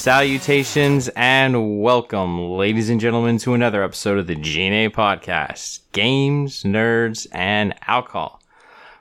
Salutations, and welcome, ladies and gentlemen, to another episode of the GNA Podcast Games, Nerds, and Alcohol,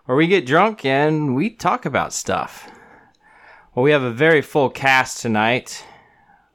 where we get drunk and we talk about stuff. Well, we have a very full cast tonight.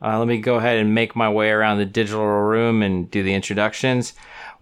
Uh, let me go ahead and make my way around the digital room and do the introductions.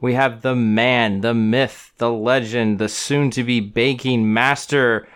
We have the man, the myth, the legend, the soon to be baking master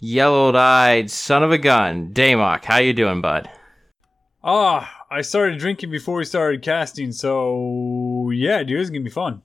yellow eyed son of a gun, Damok. How you doing, bud? Ah, I started drinking before we started casting, so yeah, dude, it's gonna be fun.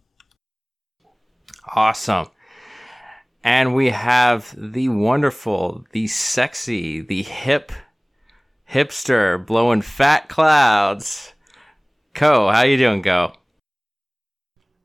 Awesome. And we have the wonderful, the sexy, the hip hipster blowing fat clouds. KOH, how you doing, Go?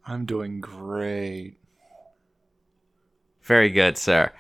I'm doing great. Very good, sir.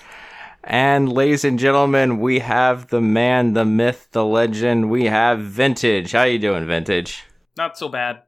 And ladies and gentlemen, we have the man, the myth, the legend. We have Vintage. How you doing, Vintage? Not so bad.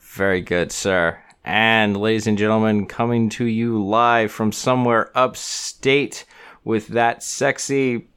Very good, sir. And ladies and gentlemen, coming to you live from somewhere upstate with that sexy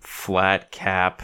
flat cap.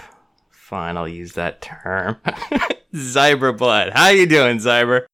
Fine, I'll use that term. Zyber Blood. How you doing, Zyber?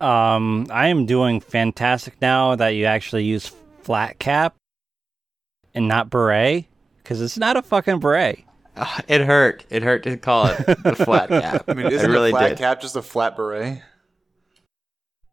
Um, I am doing fantastic now that you actually use flat cap and not beret because it's not a fucking beret. Uh, it hurt. It hurt to call it the flat cap. I mean, isn't really a flat did. cap just a flat beret?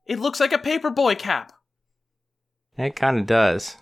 It looks like a paperboy cap. It kind of does.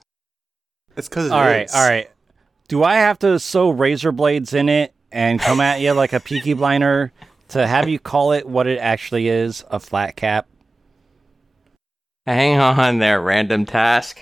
It's because all right, all right. Do I have to sew razor blades in it and come at you like a peaky blinder to have you call it what it actually is, a flat cap? Hang on there, random task.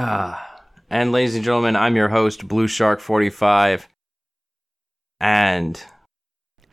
Ah, and ladies and gentlemen, I'm your host, Blue Shark 45. And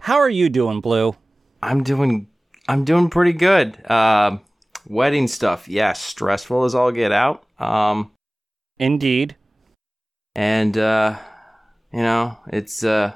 how are you doing, Blue? I'm doing I'm doing pretty good. Uh, wedding stuff, yeah, stressful as all get out. Um, indeed. And uh, you know, it's uh,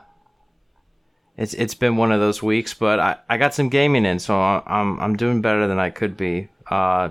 it's it's been one of those weeks, but I, I got some gaming in, so I'm I'm doing better than I could be. Uh,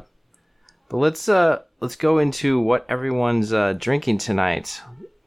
but let's uh let's go into what everyone's uh, drinking tonight.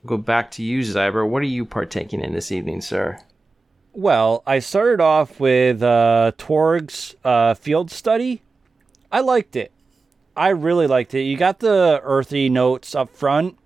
Go back to you, Zyber. What are you partaking in this evening, sir? Well, I started off with uh, Tröegs uh, field study. I liked it. I really liked it. You got the earthy notes up front,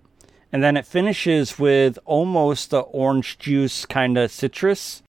and then it finishes with almost the orange juice kind of citrus.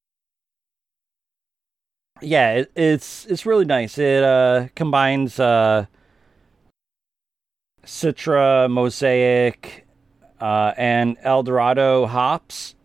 Yeah, it, it's it's really nice. It uh, combines uh, Citra, Mosaic, uh, and Eldorado hops.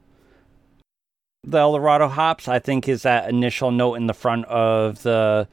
The Eldorado hops, I think, is that initial note in the front of the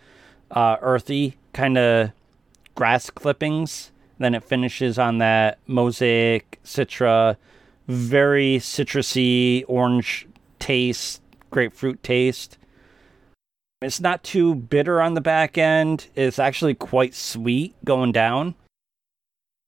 uh, earthy kind of grass clippings. Then it finishes on that Mosaic, Citra, very citrusy orange taste, grapefruit taste. It's not too bitter on the back end. It's actually quite sweet going down.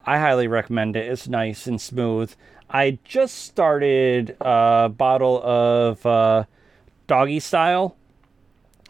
I highly recommend it. It's nice and smooth. I just started a bottle of uh, doggy style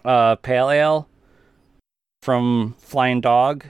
uh, pale ale from Flying Dog.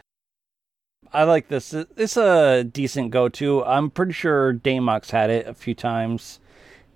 I like this. It's a decent go to. I'm pretty sure Damok's had it a few times.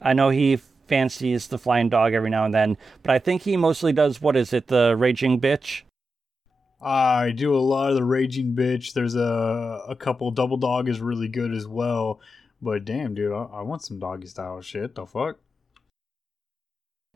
I know he fancies the Flying Dog every now and then, but I think he mostly does what is it, the Raging Bitch? I do a lot of the Raging Bitch. There's a a couple Double Dog is really good as well. But damn, dude, I, I want some doggy style shit. The fuck?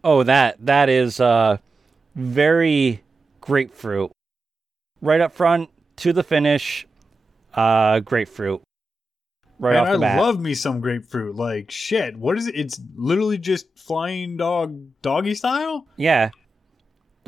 Oh, that that is uh very grapefruit. Right up front to the finish, uh grapefruit. Right Man, off the I bat. love me some grapefruit. Like shit. What is it? It's literally just flying dog doggy style? Yeah.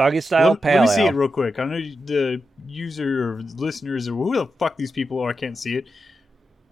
Doggy style let, pale. Let me see it real quick. I know the user or listeners or who the fuck these people are. I can't see it.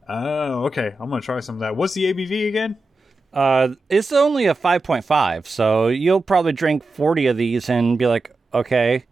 Oh, okay. I'm gonna try some of that. What's the ABV again? Uh, it's only a 5.5, so you'll probably drink 40 of these and be like, okay,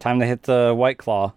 time to hit the white claw.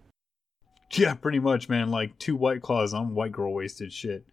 Yeah, pretty much, man. Like two white claws. I'm white girl wasted shit.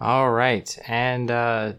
All right, and uh,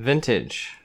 Vintage,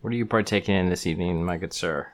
what are you partaking in this evening, my good sir?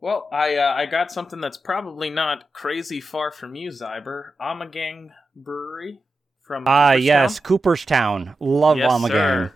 Well, I uh, I got something that's probably not crazy far from you, Zyber. Ommegang Brewery from Ah, yes, Cooperstown. Love yes, Ommegang. sir.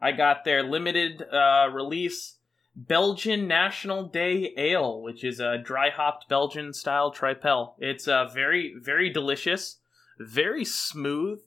I got their limited uh, release Belgian National Day Ale, which is a dry hopped Belgian style tripel. It's uh, very very delicious, very smooth.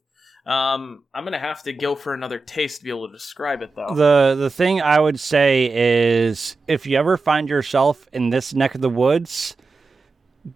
Um, I'm gonna have to go for another taste to be able to describe it though. The the thing I would say is if you ever find yourself in this neck of the woods,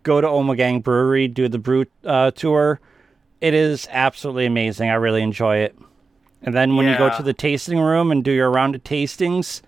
go to Ommegang Brewery, do the brew uh, tour. It is absolutely amazing. I really enjoy it. And then when you go to the tasting room and do your round of tastings,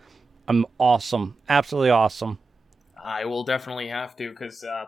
I'm awesome. Absolutely awesome. I will definitely have to because uh,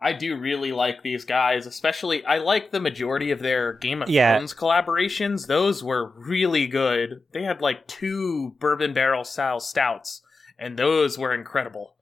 I do really like these guys. Especially, I like the majority of their Game of Yeah. Thrones collaborations. Those were really good. They had like two bourbon barrel style stouts, and those were incredible.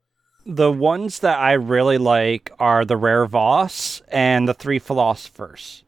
The ones that I really like are the Rare Vos and the Three Philosophers.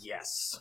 Yes,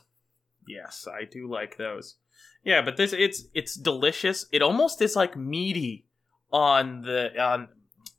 yes, I do like those. Yeah, but this it's it's delicious. It almost is like meaty on the on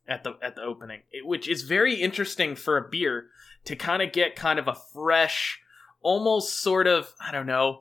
at the at the opening, it, which is very interesting for a beer to kind of get kind of a fresh, almost sort of I don't know,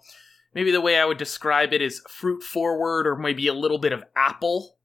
maybe the way I would describe it is fruit forward or maybe a little bit of apple,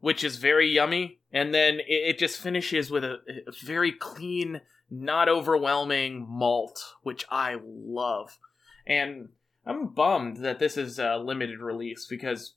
which is very yummy, and then it, it just finishes with a, a very clean, not overwhelming malt, which I love, and. I'm bummed that this is a limited release because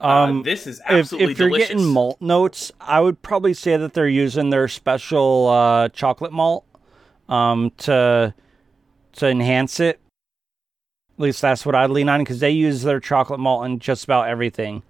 uh, Um, this is if, absolutely if you're delicious. getting malt notes, I would probably say that they're using their special uh, chocolate malt um, to to enhance it. At least that's what I'd lean on because they use their chocolate malt in just about everything.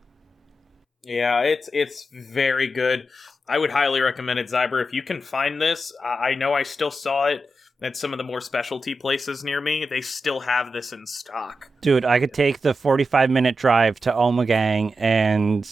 Yeah, it's it's very good. I would highly recommend it, Zyber. If you can find this, I I know I still saw it at some of the more specialty places near me. They still have this in stock. Dude, I could take the 45 minute drive to Ommegang and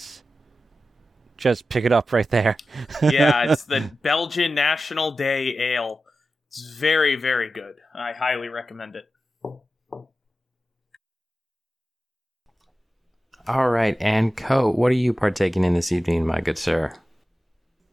just pick it up right there. Yeah, it's the Belgian National Day Ale. It's very, very good. I highly recommend it. All right, and KOH, what are you partaking in this evening, my good sir?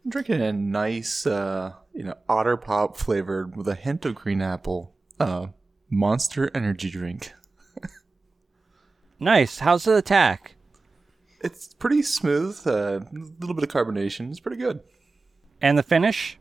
I'm drinking a nice, uh, you know, otter pop flavored with a hint of green apple, uh, monster energy drink. nice. How's the attack? It's pretty smooth, a uh, little bit of carbonation. It's pretty good. And the finish?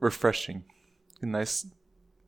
Refreshing. A nice,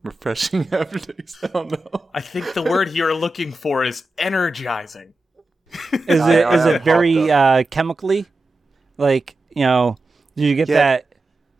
refreshing aftertaste. I don't know. I think the word you're looking for is energizing. Is I- it I is it very uh, chemically? Like you know, do you get Yeah. that?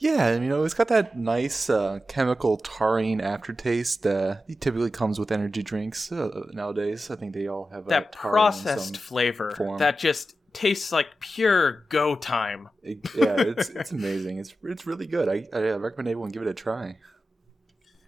Yeah, you know, it's got that nice uh, chemical taurine aftertaste that typically comes with energy drinks uh, nowadays. I think they all have That processed flavor form. that just tastes like pure go time. It- yeah, it's it's amazing. It's it's really good. I, I recommend everyone give it a try.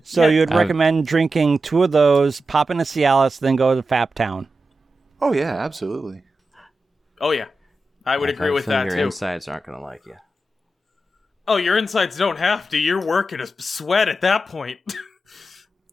So Yeah. you'd Um, recommend drinking two of those, pop in a Cialis, then go to Fap Town. Oh yeah, absolutely. Oh yeah, I would I agree with feeling that Your too. insides aren't going to like you. Oh, your insides don't have to. You're working a sweat at that point.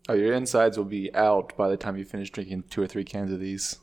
Oh, your insides will be out by the time you finish drinking two or three cans of these.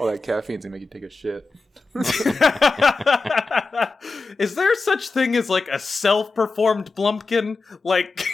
All that caffeine's gonna make you take a shit. Is there such thing as like a self-performed blumpkin? Like,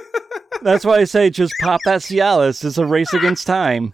That's why I say just pop that Cialis. It's a race against time.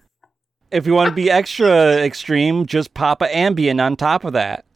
If you want to be extra extreme, just pop a Ambien on top of that.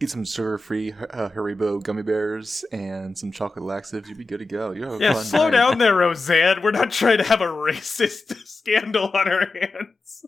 Eat some sugar-free uh, Haribo gummy bears and some chocolate laxatives. You'd be good to go. You'll have a yeah, fun slow night. down there, Roseanne. We're not trying to have a racist scandal on our hands.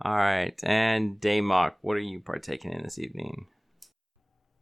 All right, and Damok, what are you partaking in this evening?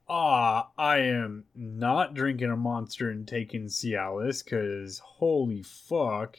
Ah, I am not drinking a monster and taking Cialis because holy fuck.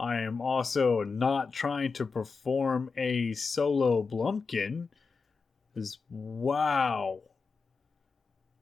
I am also not trying to perform a solo Blumpkin. 'cause wow.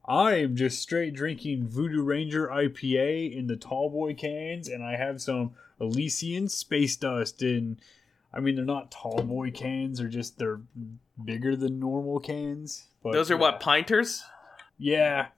I am just straight drinking Voodoo Ranger IPA in the tallboy cans, and I have some Elysian Space Dust in. I mean, they're not tallboy cans; they're just they're bigger than normal cans. But Those are what pinters? Yeah,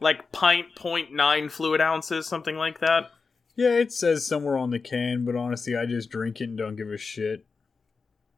Like pint point nine fluid ounces, something like that. Yeah, it says somewhere on the can, but honestly, I just drink it and don't give a shit.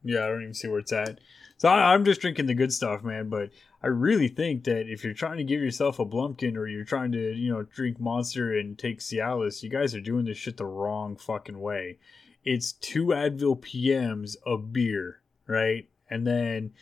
Yeah, I don't even see where it's at. So I, I'm just drinking the good stuff, man. But I really think that if you're trying to give yourself a Blumpkin or you're trying to, you know, drink Monster and take Cialis, you guys are doing this shit the wrong fucking way. It's two Advil PMs of beer, right? And then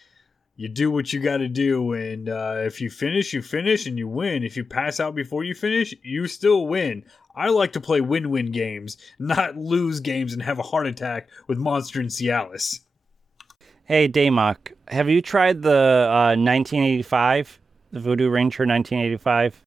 you do what you got to do. And uh, if you finish, you finish and you win. If you pass out before you finish, you still win. I like to play win win games, not lose games and have a heart attack with Monster and Cialis. Hey, Damok, have you tried the uh, 1985, the Voodoo Ranger 1985?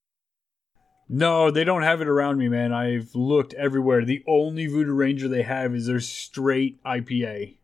No, they don't have it around me, man. I've looked everywhere. The only Voodoo Ranger they have is their straight IPA.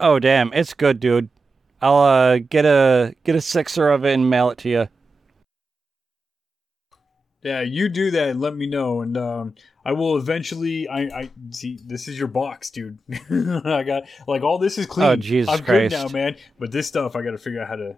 Oh, damn, it's good, dude. I'll uh, get a get a sixer of it and mail it to you. Yeah, you do that and let me know, and um, I will eventually. I, I see. This is your box, dude. I got like all this is clean. Oh, Jesus I'm good Christ. now, man. But this stuff, I got to figure out how to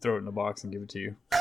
throw it in the box and give it to you.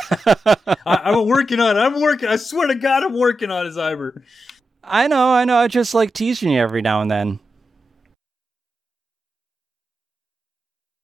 I, I'm working on it. I'm working. I swear to God, I'm working on his Zyber. I know, I know. I just like teasing you every now and then.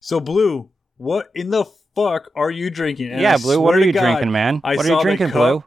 So, Blue, what in the fuck are you drinking? And yeah, Blue, what are you God, drinking, man? I what are you drinking. Blue?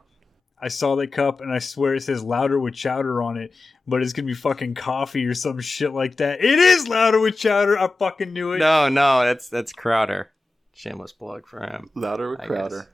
I saw that cup and I swear it says louder with chowder on it, but it's gonna be fucking coffee or some shit like that. It is louder with chowder. I fucking knew it. No, no, that's that's Crowder. Shameless plug for him. Louder with I Crowder.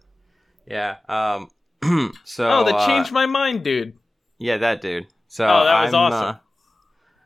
guess. Yeah. Um. so. oh, that uh, changed my mind, dude. Yeah, that dude. So Oh, that was I'm, awesome. uh,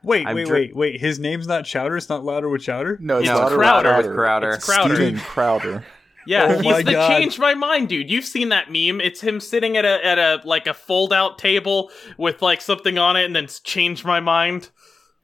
Wait, I'm wait, dri- wait, wait. His name's not Chowder. It's not louder with chowder. No, it's It's louder Crowder. with with Crowder. It's Crowder. Steven Crowder. Yeah, Oh he's the God. changed my mind, dude. You've seen that meme. It's him sitting at a at a like a fold out table with like something on it and then it's changed my mind.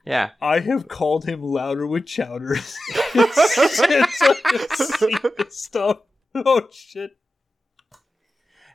Yeah. I have called him louder with chowder. it's, it's like the secret stuff. Oh shit.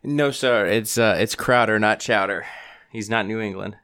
No, sir. It's uh, it's Crowder, not Chowder. He's not New England.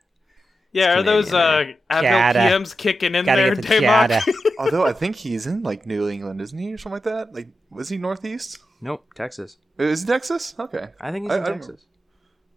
Yeah, are those uh Canadian, Advil PMs kicking in Gotta there, the Damok? Although I think he's in like New England, isn't he, or something like that? Like, was he Northeast? Nope, Texas. Is he Texas? Okay. I think he's I- in I don't- Texas.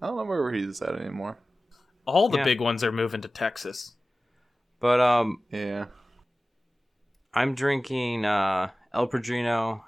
I don't know where he's at anymore. All the Yeah. big ones are moving to Texas. But um, Yeah. I'm drinking uh, El Padrino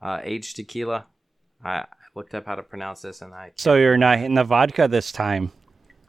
uh, aged tequila. I I looked up how to pronounce this, and I So you're not hitting the vodka this time.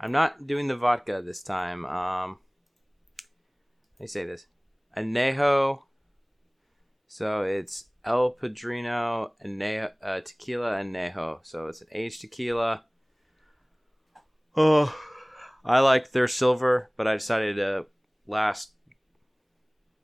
I'm not doing the vodka this time. Um, let me say this: anejo. So it's El Padrino anejo, uh, tequila anejo. So it's an aged tequila. Oh, I like their silver, but I decided to last.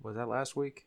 Was that last week?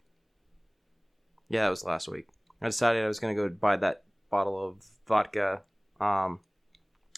Yeah, that was last week. I decided I was gonna go buy that bottle of vodka. Um,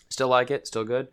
still like it, still good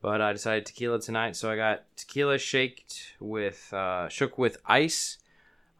but I decided tequila tonight, so I got tequila shaked with uh, shook with ice,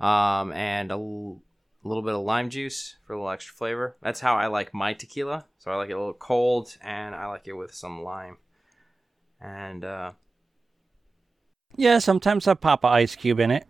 um, and a l- little bit of lime juice for a little extra flavor. That's how I like my tequila. So I like it a little cold, and I like it with some lime. And uh, Yeah, sometimes I pop a ice cube in it.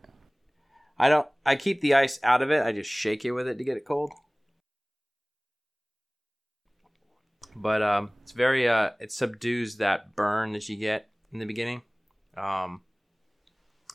I don't. I keep the ice out of it. I just shake it with it to get it cold. But um, it's very uh, it subdues that burn that you get in the beginning. Um,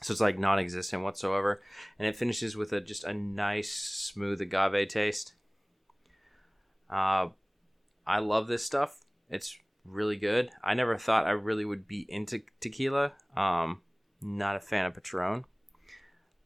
so it's like non-existent whatsoever, and it finishes with a just a nice smooth agave taste. Uh, I love this stuff. It's really good. I never thought I really would be into tequila. Um, not a fan of Patron.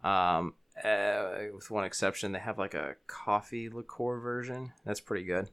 Um, uh, with one exception, they have like a coffee liqueur version. That's pretty good.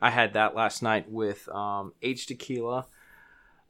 I had that last night with um, H tequila,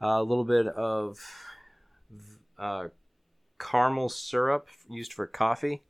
a little bit of uh, caramel syrup used for coffee,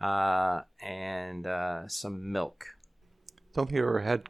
uh, and uh, some milk. Don't think I ever had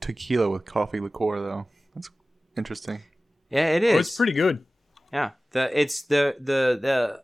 tequila with coffee liqueur though. That's interesting. Yeah, it is. Oh, it's pretty good. Yeah, the it's the the the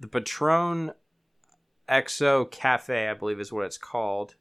the Patron XO Cafe, I believe, is what it's called.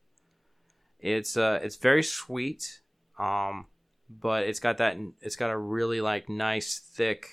It's uh, it's very sweet, um, but it's got that it's got a really like nice thick.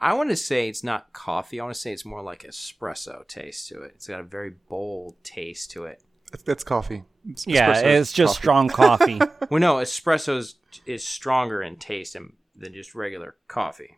I want to say it's not coffee. I want to say it's more like espresso taste to it. It's got a very bold taste to it. That's, that's coffee. It's Yeah, it's just coffee. strong coffee. Well, no, espresso is, is stronger in taste than, than just regular coffee.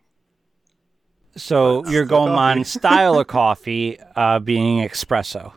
So you're Still going on style of coffee uh, being espresso.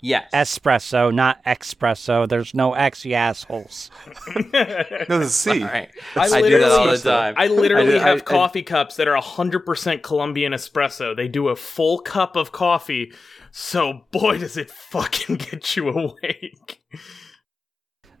Yes. espresso, not espresso. There's no X, you assholes. No, this is C. All right. I, I do that all the literally- time. I literally I did- have I- coffee cups that are 100% Colombian espresso. They do a full cup of coffee, so boy, does it fucking get you awake.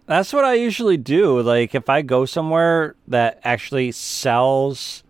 That's what I usually do. Like if I go somewhere that actually sells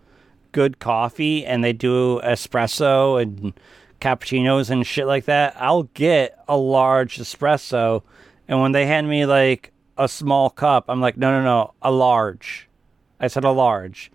good coffee and they do espresso and cappuccinos and shit like that, I'll get a large espresso and when they hand me like a small cup, I'm like, "No, no, no, a large." I said a large.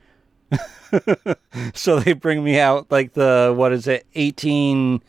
so they bring me out like the what is it? 18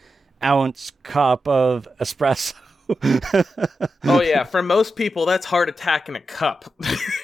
ounce cup of espresso. Oh yeah, for most people that's heart attack in a cup.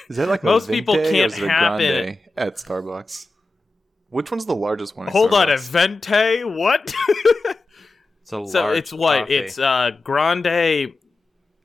Is that like a Most people can't is it a have it. at Starbucks? Which one's the largest one? Hold on, a Starbucks? vente? What? It's a so large it's what? coffee. It's uh grande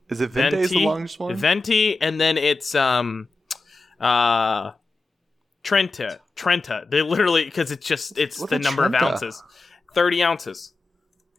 Is it Vente is the venti, longest one? venti, and then it's um uh Trenta. Trenta. They literally because it's just it's What's the a number of ounces. Thirty ounces.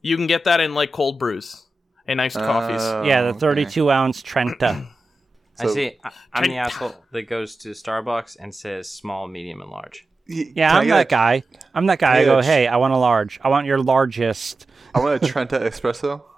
You can get that in like cold brews and iced coffees. Oh, yeah, the okay. 32 ounce Trenta. I see. I, I'm the asshole that goes to Starbucks and says small, medium, and large. Y- Yeah, I I'm that a- guy. I'm that guy. I go, hey, I want a large. I want your largest. I want a Trenta espresso.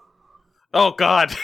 Oh God.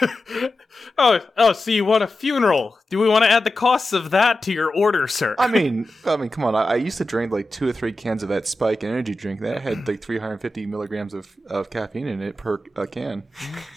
oh oh. So you want a funeral? Do we want to add the costs of that to your order, sir? I mean, I mean, come on. I, I used to drink like two or three cans of that Spike energy drink that had like 350 milligrams of, of caffeine in it per uh, can.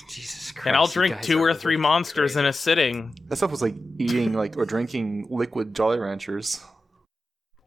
Jesus Christ! and I'll drink two or three monsters crazy. in a sitting. That stuff was like eating like or drinking liquid Jolly Ranchers.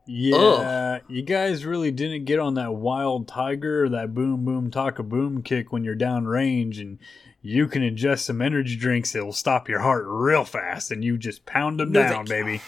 Yeah, you guys really didn't get on that wild tiger or that boom boom taka boom kick when you're down range and you can ingest some energy drinks that'll stop your heart real fast and you just pound them No, down, baby.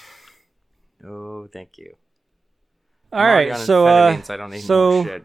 Oh, thank you. All I'm right, so uh, I don't need so shit.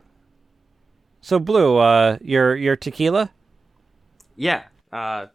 so blue, uh, your your tequila. Yeah, uh,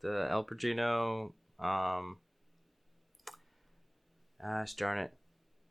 the El Pergino, um, gosh darn it,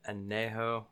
Anejo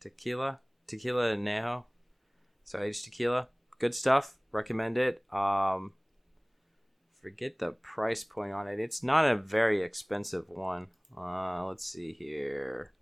tequila, tequila Anejo. So aged tequila, good stuff. Recommend it. Um, forget the price point on it. It's not a very expensive one. Uh, let's see here.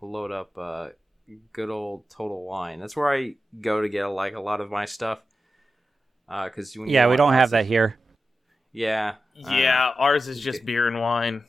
We'll load up uh, good old Total Wine. That's where I go to get like a lot of my stuff. Because Yeah, we don't have that here. Yeah. uh, Yeah, ours is just beer and wine.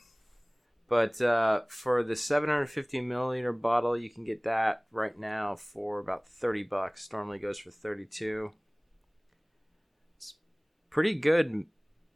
But uh, for the 750 milliliter bottle, you can get that right now for about 30 bucks. Normally goes for 32. It's pretty good.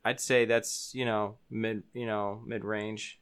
I'd say that's you know mid you know mid range.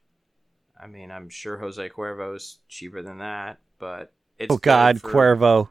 I mean, I'm sure Jose Cuervo's cheaper than that, but it's Oh God, for- Cuervo.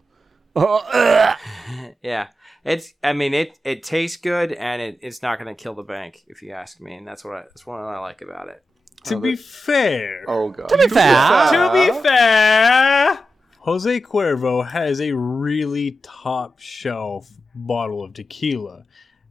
Oh, yeah, it's. I mean, it it tastes good, and it, it's not going to kill the bank, if you ask me. And that's what I that's what I like about it. To Oh, be that- fair, Oh god. To be fair. To be fair, Jose Cuervo has a really top shelf bottle of tequila.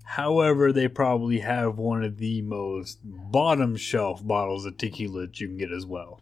However, they probably have one of the most bottom shelf bottles of tequila that you can get as well.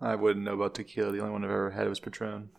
I wouldn't know about tequila. The only one I've ever had was Patron.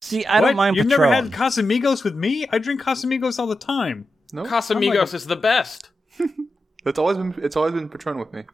See, I What? don't mind You've Patron. never had Casamigos with me? I drink Casamigos all the time. No, Casamigos is the best. it's always been it's always been Patron with me.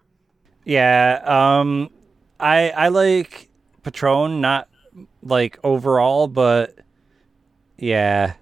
Yeah, um, I I like Patron, not like overall, but yeah,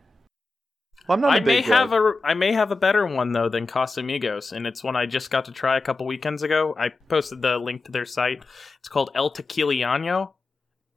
Well, I'm not. I a may big, have uh, a I may have a better one though than Casamigos, and it's one I just got to try a couple weekends ago. I posted the link to their site. It's called El Tequileño.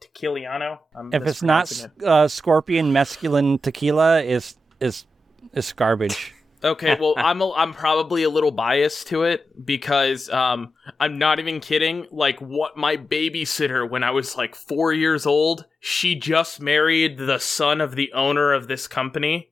Tequileño. I'm if it's not it. uh, Scorpion Masculine Tequila, is is is garbage. Okay, well, I'm a, I'm probably a little biased to it because um I'm not even kidding. Like what my babysitter when I was like 4 years old, she just married the son of the owner of this company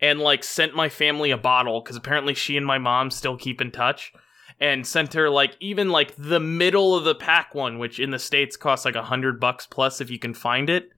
and like sent my family a bottle cuz apparently she and my mom still keep in touch and sent her like even like the middle of the pack one which in the states costs like a 100 bucks plus if you can find it.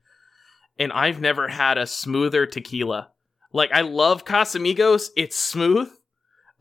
And I've never had a smoother tequila. Like I love Casamigos, it's smooth,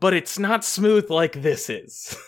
but it's not smooth like this is.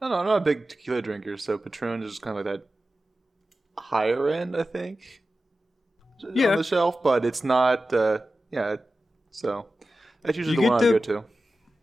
No, no, I'm not a big tequila drinker, so Patron is just kind of like that higher end, I think. Yeah. On the shelf, but it's not. Uh, yeah. So That's usually You the get one the- I go to.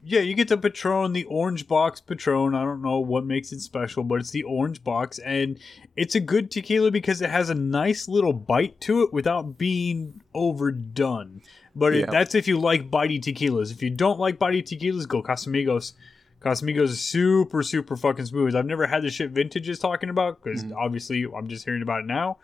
Yeah, you get the Patron, the orange box Patron. I don't know what makes it special, but it's the orange box, and it's a good tequila because it has a nice little bite to it without being overdone. But it, that's if you like bitey tequilas. If you don't like bitey tequilas, go Casamigos. Casamigos is super, super fucking smooth. I've never had the shit Vintage is talking about because obviously I'm just hearing about it now.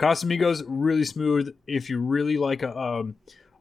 Casamigos really smooth. If you really like a um,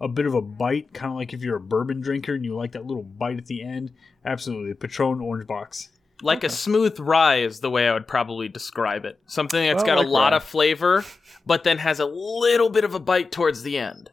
a bit of a bite, kind of like if you're a bourbon drinker and you like that little bite at the end, absolutely. Patron orange box. Like a smooth rye is the way I would probably describe it. Something that's got like a lot rye. of flavor, but then has a little bit of a bite towards the end.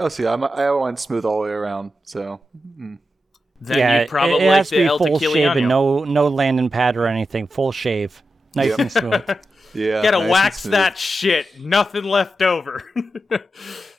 Oh, see, I'm, I want smooth all the way around. So mm. Then yeah, you'd probably it, it like has to be El full shave and Tequileño. no no landing pad or anything. Full shave, nice Yep. and smooth. yeah, Gotta nice wax that shit. Nothing left over.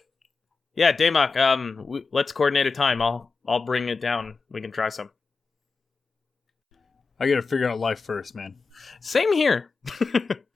yeah, Damok, um, w let's coordinate a time. I'll I'll bring it down. We can try some. I gotta figure out life first, man. Same here.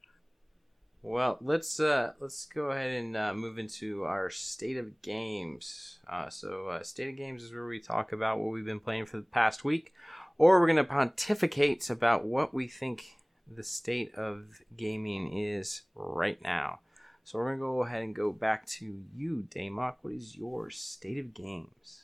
Well, let's uh, let's go ahead and uh, move into our state of games. Uh, so, uh, state of games is where we talk about what we've been playing for the past week, or we're gonna pontificate about what we think the state of gaming is right now. So, we're gonna go ahead and go back to you, Damok. What is your state of games?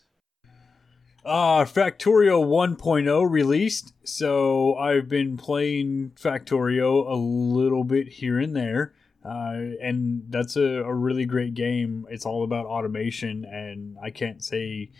Uh, Factorio 1.0 released, so I've been playing Factorio a little bit here and there. Uh, and that's a, a really great game. It's all about automation, and I can't say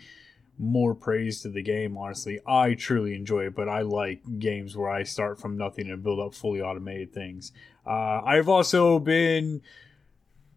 more praise to the game, honestly. I truly enjoy it, but I like games where I start from nothing and build up fully automated things. Uh, I've also been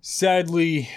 sadly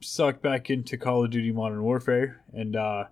sucked back into Call of Duty Modern Warfare, and uh,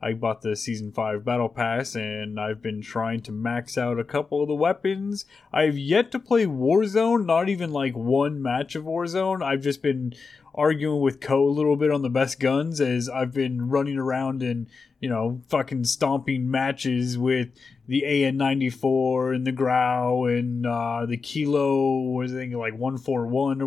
I bought the season five battle pass and I've been trying to max out a couple of the weapons. I've yet to play Warzone, not even like one match of Warzone. I've just been arguing with KOH a little bit on the best guns as I've been running around and, you know, fucking stomping matches with the AN94 and the Grau and uh, the Kilo, was I think like 141 or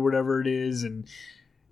whatever it is. And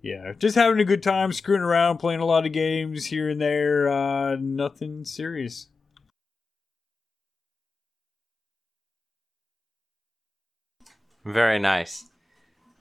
yeah, just having a good time, screwing around, playing a lot of games here and there. Uh, nothing serious. Very nice.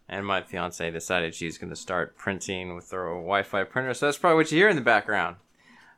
And my fiance decided she's going to start printing with her Wi-Fi printer, so that's probably what you hear in the background.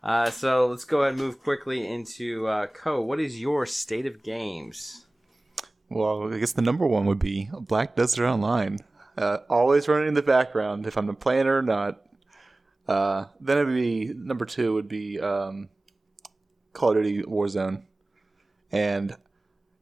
Uh, so let's go ahead and move quickly into uh, KOH. What is your state of games? Well, I guess the number one would be Black Desert Online. Uh, always running in the background if I'm playing it or not. Uh, then it would be number two would be um, Call of Duty Warzone, and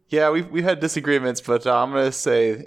yeah, we've we had disagreements, but uh, I'm gonna say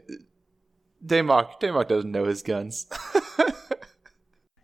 Damok Damok doesn't know his guns.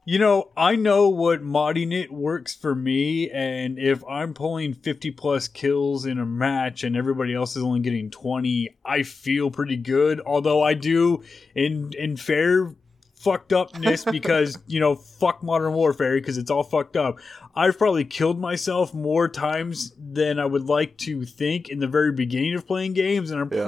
You know, I know what modding it works for me, and if I'm pulling 50 plus kills in a match and everybody else is only getting 20, I feel pretty good. Although I do, in in fair fucked upness, because you know, fuck Modern Warfare, because it's all fucked up. I've probably killed myself more times than I would like to think in the very beginning of playing games, and I'm Yeah.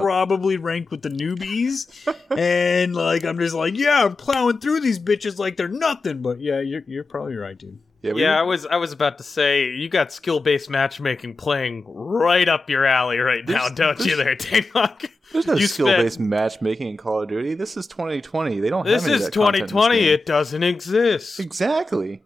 probably ranked with the newbies. and like, I'm just like, yeah, I'm plowing through these bitches like they're nothing. But yeah, you're you're probably right, dude. yeah, we- Yeah, I was I was about to say you got skill based matchmaking playing right up your alley right now, There's- don't you, there, Damok? There's no you skill spent- based matchmaking in Call of Duty. This is 2020. They don't. This have any is that content in this 2020. It doesn't exist. exactly.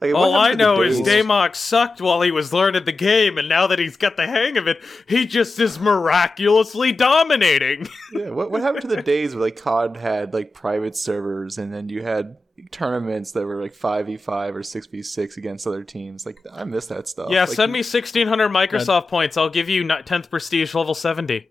Like, All I happened to the know is days- Damok sucked while he was learning the game, and now that he's got the hang of it, he just is miraculously dominating. Yeah, what what happened to the days where like COD had like private servers and then you had tournaments that were like five v five or six v six against other teams? Like I miss that stuff. yeah, Like, send me 1600 Microsoft points. I'll give you 10th prestige level 70.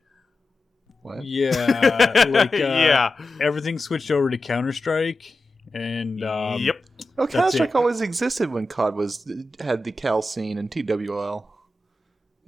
What? Yeah, like uh, yeah. everything switched over to Counter Strike, and um, yep. Oh, Counter Strike always existed when COD was had the Cal scene and TWL.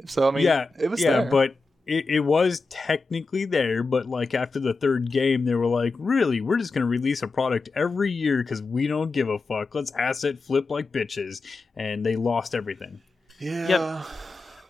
So I mean, yeah, it was yeah, there. but it, it was technically there. But like after the third game, they were like, "Really, we're just gonna release a product every year because we don't give a fuck. Let's asset flip like bitches," and they lost everything. yeah, Yep.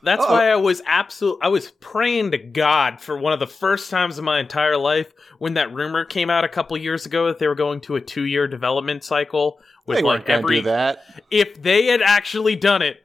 That's Uh-oh. why I was absolute. I was praying to God for one of the first times in my entire life when that rumor came out a couple years ago that they were going to a two-year development cycle with they weren't like every. do that. If they had actually done it,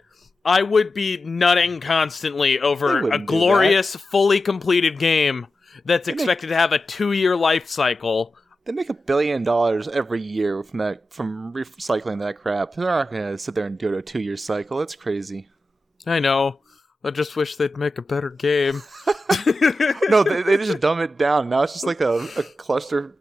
I would be nutting constantly over a glorious, fully completed game that's make- expected to have a two-year life cycle. They make a billion dollars every year from that from recycling that crap. They're not gonna sit there and do it a two year cycle. It's crazy. I know. I just wish they'd make a better game. no, they, they just dumb it down. Now it's just like a, a cluster,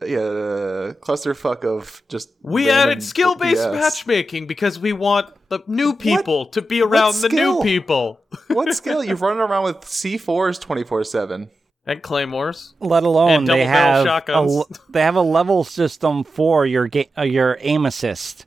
yeah, clusterfuck of just. We added skill-based BS. matchmaking because we want the new people to be around the new people. What skill? You're running around with C4s twenty four seven. And claymores. Let alone And they have a, shotguns. l- they have a level system for your ga- uh, your aim assist.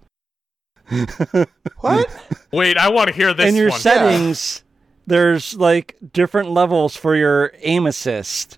What? Wait, I want to hear this In your one. settings, there's like different levels for your aim assist.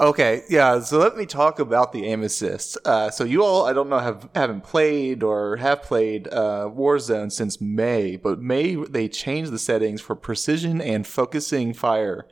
Okay, yeah. So let me talk about the aim assist. Uh, so you all, I don't know, have haven't played or have played uh, Warzone since May, but May they changed the settings for precision and focusing fire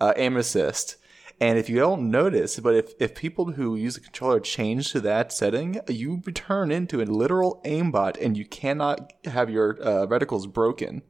uh, aim assist. And if you don't notice, but if, if people who use the controller change to that setting, you turn into a literal aimbot, and you cannot have your uh, reticles broken.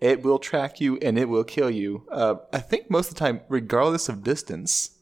It will track you and it will kill you. Uh, I think most of the time, regardless of distance.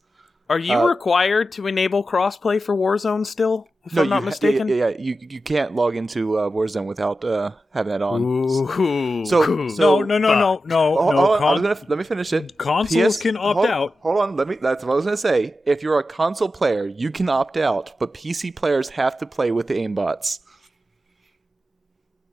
Are you Uh, required to enable crossplay for Warzone still? If I'm not ha- mistaken. Yeah, yeah, you you can't log into uh, Warzone without uh, having that on. Ooh. So- no, so- no, no, no, no, Oh, no. oh, I con- was gonna, let me finish it. Consoles can opt hold, out. Hold on, let me. That's what I was gonna say. If you're a console player, you can opt out, but PC players have to play with the aimbots.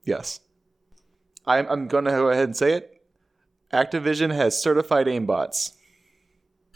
Yes, I'm. I'm gonna go ahead and say it. Activision has certified aimbots.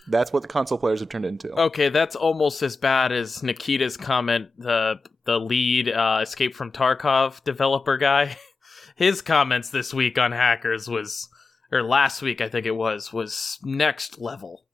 That's what the console players have turned into. Okay, that's almost as bad as Nikita's comment. The the lead uh, Escape from Tarkov developer guy, his comments this week on hackers was, or last week I think it was, was next level.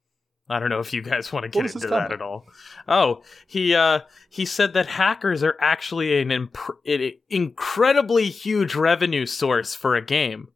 I don't know if you guys want to get into that at all. Oh, he uh he said that hackers are actually an, imp- an incredibly huge revenue source for a game.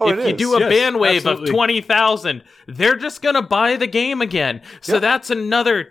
Oh, if you is. do a Yes, ban wave absolutely. of 20,000, they're just going to buy the game again. So Yeah. that's another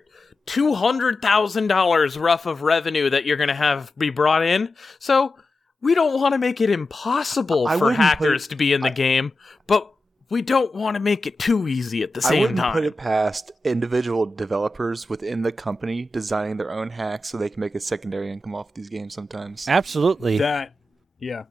$200,000 rough of revenue that you're going to have be brought in. So we don't want to make it impossible I for wouldn't put hackers to be in the game, but we don't want to make it too easy at the I same wouldn't time. put it past individual developers within the company designing their own hacks so they can make a secondary income off these games sometimes. Absolutely. that, yeah.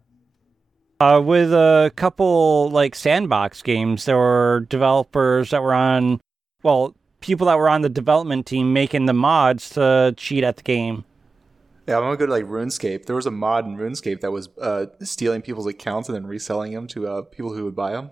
Uh, with a couple like sandbox games, there were developers that were on, well, people that were on the development team making the mods to cheat at the game. Yeah, I'm gonna go to like RuneScape. There was a mod in RuneScape that was uh, stealing people's accounts and then reselling them to uh, people who would buy them.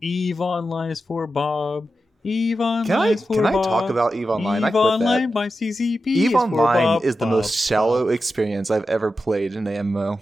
Eve Online is for Bob. Eve Online Can I is for can I talk about Eve Online? I Eve quit Online that. by CCP. Eve is for Online Bob, is the Bob, most shallow experience I've ever played in an MMO.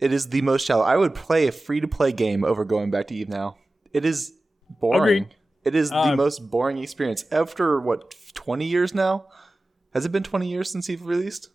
It is the most shallow. I would play a free to play game over going back to Eve now. It is boring. Agreed. It is the Um, most boring experience after what 20 years now. Has it been 20 years since Eve released?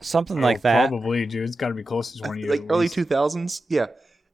Something Oh, like that. Probably, dude. It's got to be close to 20 years. like early 2000s yeah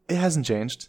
it hasn't changed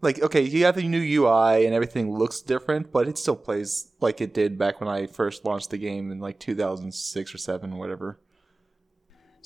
like okay you have the new ui and everything looks different but it still plays like it did back when i first launched the game in like 2006 or 7 whatever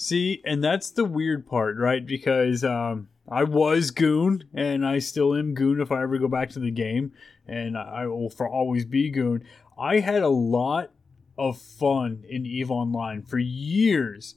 See, and that's the weird part, right? Because um, I was Goon, and I still am Goon if I ever go back to the game, and I will for always be Goon. I had a lot of fun in Eve Online for years.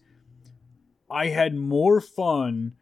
I had more fun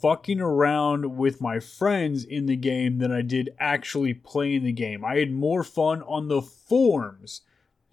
fucking around with my friends in the game than I did actually playing the game. I had more fun on the forums.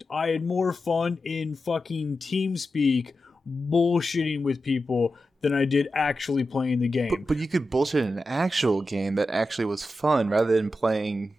I had more fun in fucking TeamSpeak bullshitting with people than I did actually playing the game. but, but you could bullshit an actual game that actually was fun rather than playing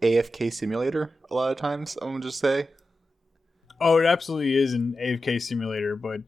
afk simulator a lot of times i'm gonna just say Oh, it absolutely is an AFK simulator, but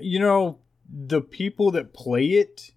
you know, the people that play it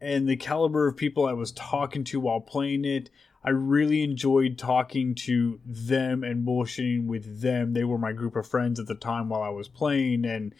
and the caliber of people I was talking to while playing it, I really enjoyed talking to them and bullshitting with them. They were my group of friends at the time while I was playing and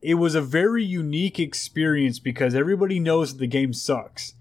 it was a very unique experience because everybody knows that the game sucks.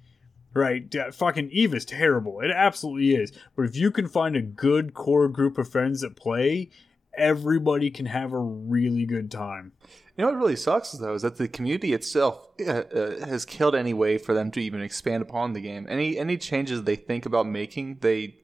Right? Yeah, fucking Eve is terrible. It absolutely is. But if you can find a good core group of friends that play everybody can have a really good time. You know what really sucks though is that the community itself uh, uh, has killed any way for them to even expand upon the game. Any any changes they think about making, they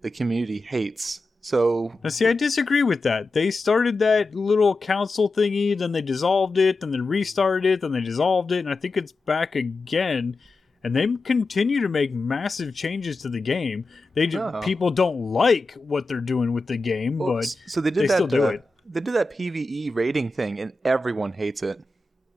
the community hates. So Now, see, I disagree with that. They started that little council thingy, then they dissolved it, then they restarted it, then they dissolved it, and I think it's back again. And they continue to make massive changes to the game. They Oh. people don't like what they're doing with the game, Well, but so they did they that. still do uh, it. They did that PVE rating thing, and everyone hates it.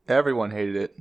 Everyone hated it.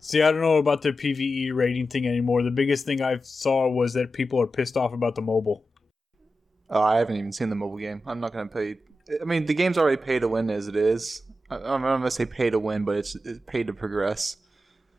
see, I don't know about the PVE rating thing anymore. The biggest thing I saw was that people are pissed off about the mobile. Oh, I haven't even seen the mobile game. I'm not going to pay. I mean, the game's already pay to win as it is. I'm not going to say pay to win, but it's, it's pay to progress.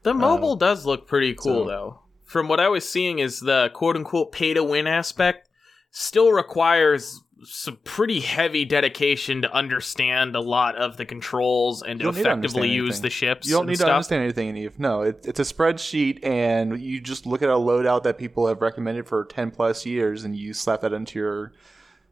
The um, mobile does look pretty cool so- though. From what I was seeing is the quote unquote pay to win aspect still requires some pretty heavy dedication to understand a lot of the controls and to You to effectively use the ships. You don't need stuff. to understand anything in Eve. No, it, it's a spreadsheet, and you just look at a loadout that people have recommended for ten plus years, and you slap that into your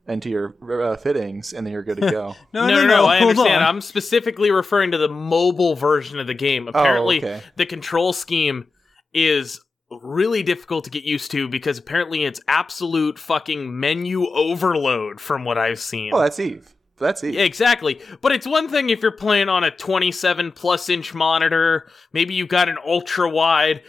into your uh, fittings, and then you're good to go. No, no, no. I understand. I'm specifically referring to the mobile version of the game. Apparently, Oh, okay. the control scheme is really difficult to get used to because apparently it's absolute fucking menu overload from what I've seen. oh, that's Eve. That's it. Exactly. But it's one thing if you're playing on a 27 plus inch monitor, maybe you've got an ultra wide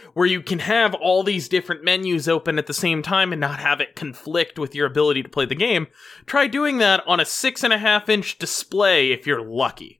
where you can have all these different menus open at the same time and not have it conflict with your ability to play the game. Try doing that on a six and a half inch display if you're lucky.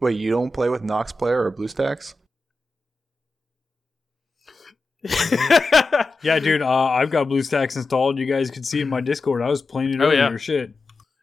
Wait, you don't play with Nox Player or BlueStacks? Yeah, dude, uh, I've got BlueStacks installed. You guys could see in my Discord. I was playing it Oh, earlier. yeah. Shit.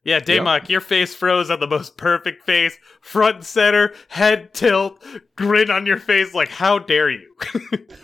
Yeah, Damok, your face froze on the most perfect face, front and center, head tilt, grin on your face like how dare you.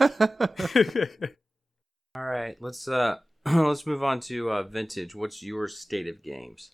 All right, let's uh let's move on to uh, vintage. What's your state of games?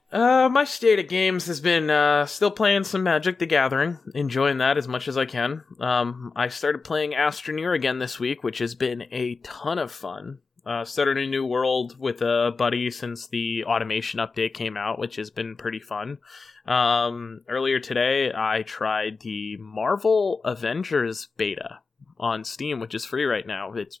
Uh, my state of games has been uh, still playing some Magic the Gathering, enjoying that as much as I can. Um, I started playing Astroneer again this week, which has been a ton of fun. Uh, started a new world with a buddy since the automation update came out, which has been pretty fun. Um, earlier today, I tried the Marvel Avengers beta on Steam, which is free right now. It's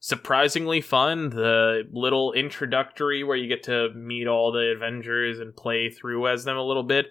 surprisingly fun. The little introductory where you get to meet all the Avengers and play through as them a little bit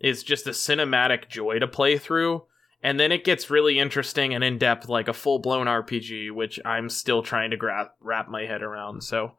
is just a cinematic joy to play through. And then it gets really interesting and in depth, like a full blown RPG, which I'm still trying to gra- wrap my head around. So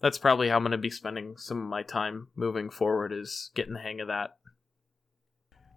that's probably how I'm going to be spending some of my time moving forward, is getting the hang of that.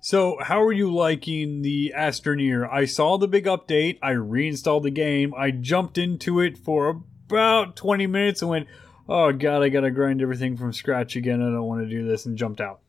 So, how are you liking the Astroneer? I saw the big update. I reinstalled the game. I jumped into it for about 20 minutes and went, oh god, I gotta grind everything from scratch again. I don't want to do this, and jumped out.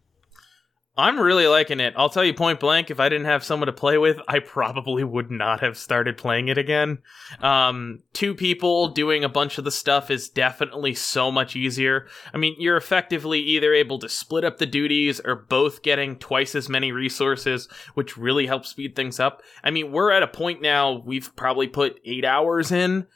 I'm really liking it. I'll tell you point blank, if I didn't have someone to play with, I probably would not have started playing it again. Um, two people doing a bunch of the stuff is definitely so much easier. I mean, you're effectively either able to split up the duties or both getting twice as many resources, which really helps speed things up. I mean, we're at a point now, we've probably put eight hours in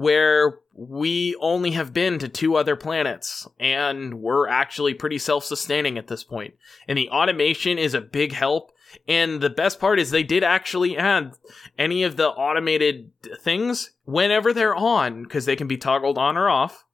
where we only have been to two other planets and we're actually pretty self-sustaining at this point. point and the automation is a big help and the best part is they did actually add any of the automated things whenever they're on because they can be toggled on or off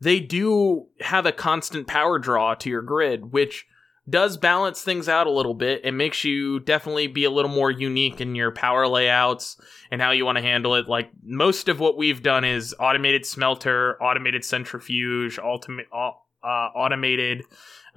they do have a constant power draw to your grid which does balance things out a little bit and makes you definitely be a little more unique in your power layouts and how you want to handle it. Like most of what we've done is automated smelter, automated centrifuge, ultimate, uh, automated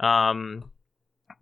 um,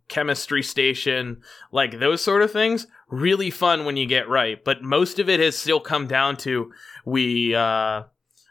chemistry station, like those sort of things. Really fun when you get right, but most of it has still come down to we. Uh,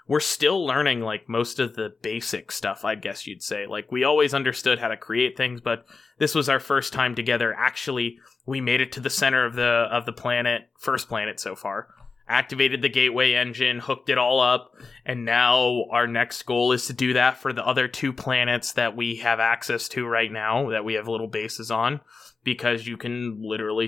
we're still learning like most of the basic stuff, I guess you'd say. Like we always understood how to create things, but this was our first time together. Actually, we made it to the center of the of the planet, first planet so far. Activated the gateway engine, hooked it all up, and now our next goal is to do that for the other two planets that we have access to right now that we have little bases on because you can literally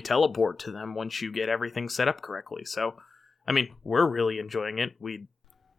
teleport to them once you get everything set up correctly. So, I mean, we're really enjoying it. We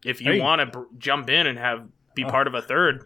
if you Hey. want to br- jump in and have be Uh. part of a third,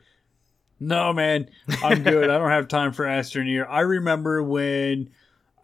No, man, I'm good. I don't have time for Astroneer. I remember when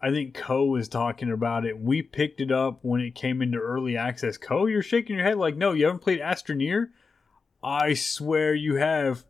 I think KOH was talking about it. We picked it up when it came into early access. KOH, you're shaking your head like, no, you haven't played Astroneer? I swear you have.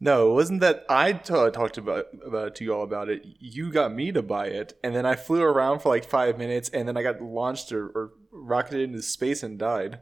No, it wasn't that I t- talked about about to you all about it. You got me to buy it, and then I flew around for like five minutes, and then I got launched or, or rocketed into space and died.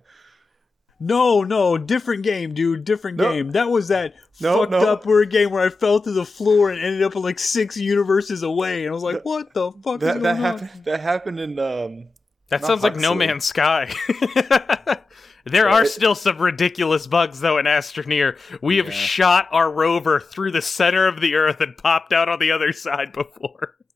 No, no, different game, dude. Different No. game. That was that No, fucked no. up weird game where I fell through the floor and ended up like six universes away, and I was like, "What the fuck is That going that on?" happened. That happened in um. That Not sounds like No Huxley. Man's Sky. there Yeah, are it- still some ridiculous bugs though in Astroneer. We have Yeah. shot our rover through the center of the Earth and popped out on the other side before.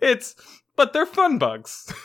It's but they're fun bugs.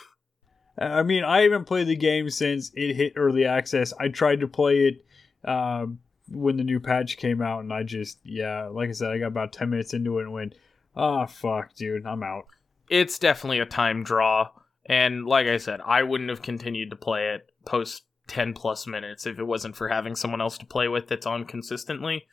I mean, I haven't played the game since it hit early access. I tried to play it um, when the new patch came out, and I just, yeah, like I said, I got about 10 minutes into it and went, ah, fuck, dude, I'm out. It's definitely a time draw. And like I said, I wouldn't have continued to play it post 10 plus minutes if it wasn't for having someone else to play with that's on consistently.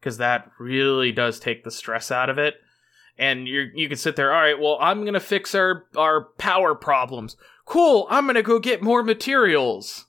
Because that really does take the stress out of it. And you you can sit there, all right, well, I'm going to fix our, our power problems. Cool, I'm going to go get more materials.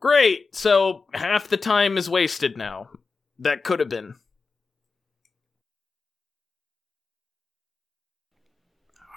Great, so half the time is wasted now. That could have been.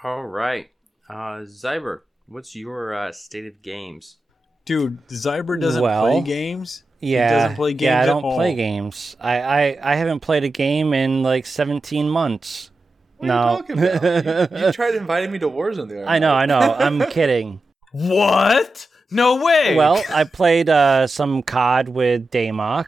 All right. Uh, Zyber, what's your uh, state of games? Dude, Zyber doesn't Well, play games. Yeah, doesn't play games yeah, I don't play all. games. I, I, I haven't played a game in like 17 months. What no, are you talking about? you, you tried inviting me to Warzone the other I know, night. I know. I'm kidding. What? No way! Well, I played uh, some COD with Damok.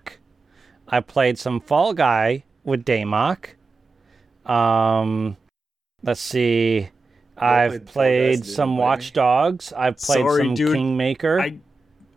I played some Fall Guy with Damok. Um, let's see. I've played Fall Guys played some Watch. Dogs. I've played Sorry, some dude. Kingmaker. I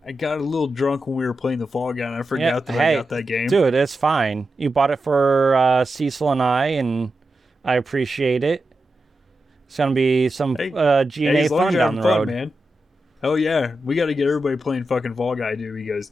I got a little drunk when we were playing the Fall Guy, and I forgot Yeah, that hey, I got that game. Dude, it's fine. You bought it for uh, Cecil and I, and I appreciate it. It's gonna be some Hey, uh, Hey, G&A as long fun down having the fun, road. man. Hell yeah, we got to get everybody playing fucking Fall Guy, dude. Because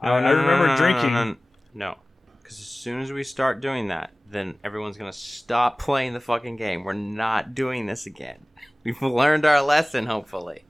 I, No, I no, no, remember no, no, drinking. No, no, no. Because as soon as we start doing that, then everyone's gonna stop playing the fucking game. We're not doing this again. We've learned our lesson, hopefully.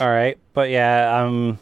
All right, but yeah, um,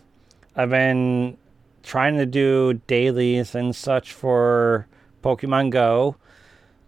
I've been trying to do dailies and such for Pokemon Go.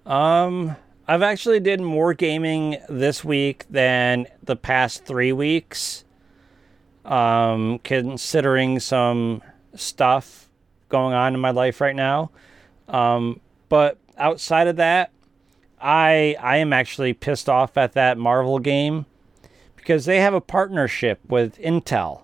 Um, I've actually did more gaming this week than the past three weeks. Um, considering some stuff going on in my life right now. Um, but outside of that, I I am actually pissed off at that Marvel game because they have a partnership with Intel.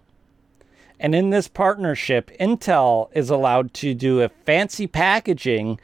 And in this partnership, Intel is allowed to do a fancy packaging,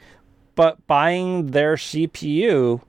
but buying their CPU,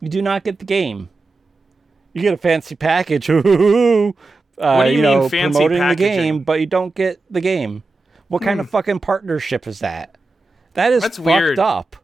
you do not get the game. You get a fancy package. uh, What do you mean know, fancy promoting the packaging? game, but you don't get the game. What kind of fucking partnership is that? That is That's fucked weird. up.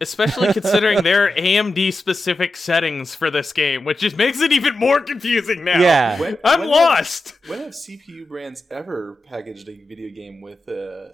Especially considering their AMD specific settings for this game, which just makes it even more confusing now. Yeah. When- I'm when lost. Have, when have CPU brands ever packaged a video game with uh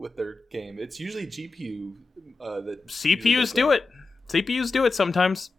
with their game? It's usually GPU uh, that CPUs do it. CPUs do it sometimes.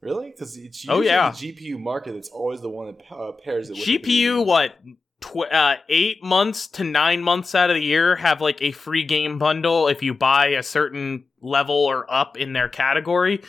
Really? Because it's Oh, yeah. the GPU market that's always the one that uh, pairs it with GPU, game. what, tw- uh, eight months to nine months out of the year have like a free game bundle if you buy a certain level or up in their category.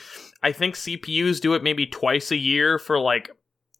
I think CPUs do it maybe twice a year for like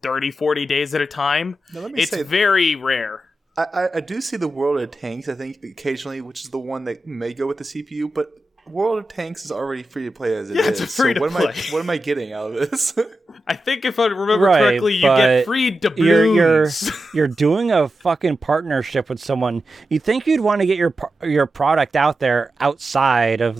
30, 40 days at a time. Now, let me It's say, very rare. I, I, I do see the World of Tanks. I think occasionally, which is the one that may go with the CPU, but World of Tanks is already free to play as it is. Yeah, it's free so to what play. Am I, what am I getting out of this? I think if I remember Right, correctly, you get free doubloons. you're you're you're doing a fucking partnership with someone. You think you'd want to get your your product out there outside of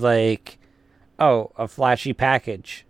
like, oh, a flashy package.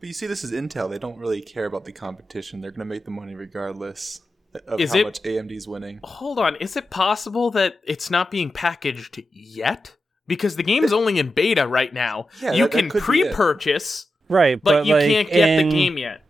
but you see, this is Intel. They don't really care about the competition. They're going to make the money regardless of Is how it- much AMD's winning. Hold on, is it possible that it's not being packaged yet? Because the game's only in beta right now. Yeah, you that- that can could be it. pre-purchase, Right, but, but, you like, can't get in, the game yet.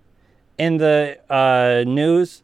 in the uh, news.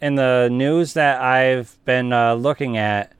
In the news that I've been uh, looking at,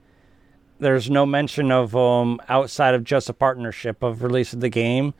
there's no mention of them outside of just a partnership of release of the game.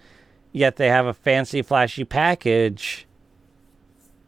Yet they have a fancy, flashy package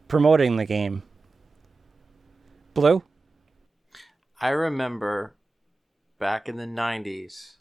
promoting the game. Blue? I remember back in the 90s,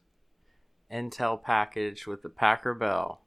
Intel package with the Packard Bell,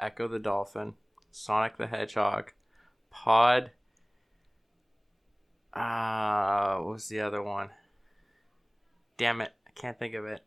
Ecco the Dolphin, Sonic the Hedgehog, Pod. Uh, what was the other one? Damn it, I can't think of it.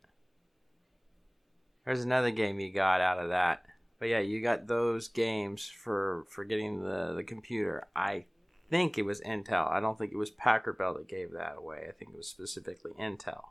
There's another game you got out of that. But yeah, you got those games for for getting the the computer. I think it was Intel. I don't think it was Packard Bell that gave that away. I think it was specifically Intel.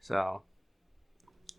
So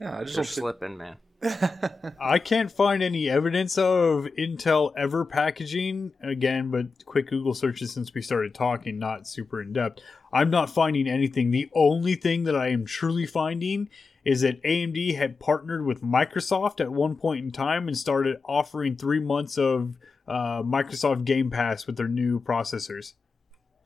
Yeah, I just they're slipping, man. I can't find any evidence of Intel ever packaging again, but quick Google searches since we started talking, not super in depth. I'm not finding anything. The only thing that I am truly finding is that AMD had partnered with Microsoft at one point in time and started offering three months of uh, Microsoft Game Pass with their new processors.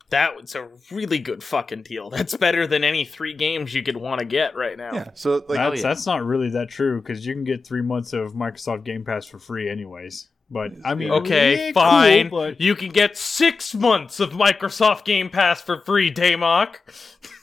That was a really good fucking deal. That's better than any three games you could want to get right now. yeah, so like that's, yeah. that's not really that true because you can get three months of Microsoft Game Pass for free, anyways. But I mean, Okay, yeah, cool, fine. but You can get six months of Microsoft Game Pass for free, Damok.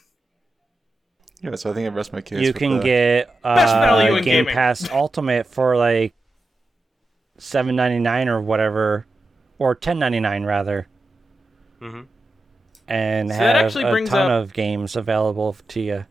yeah, so I think I rest my case. you can the- get Best value uh, in Game gaming. Pass Ultimate for like seven ninety nine or whatever, or ten ninety nine rather, hmm and So that have actually a brings ton up- of games available to you.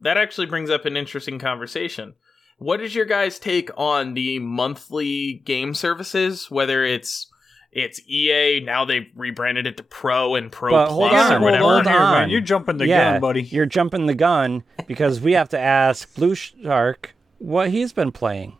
That actually brings up an interesting conversation. What is your guys' take on the monthly game services? Whether it's it's EA now they've rebranded it to Pro and Pro But Plus hold or whatever. hold here, on. man. You're jumping the yeah, gun, buddy. You're jumping the gun because we have to ask BlueShark what he's been playing.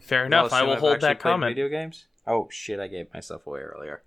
Fair enough. I will hold that comment. Video games. Oh shit! I gave myself away earlier.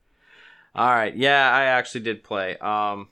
All right, yeah, I actually did play. Um,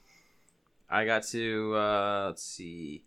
I got to uh, let's see.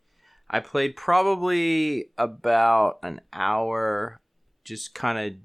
I played probably about an hour, just kind of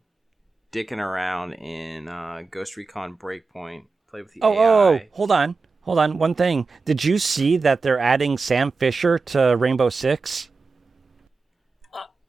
dicking around in uh, Ghost Recon Breakpoint. Play with the Oh, AI. oh, hold on, hold on. One thing. Did you see that they're adding Sam Fisher to Rainbow Six?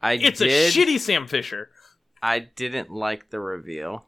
I It's did. a shitty Sam Fisher. I didn't like the reveal.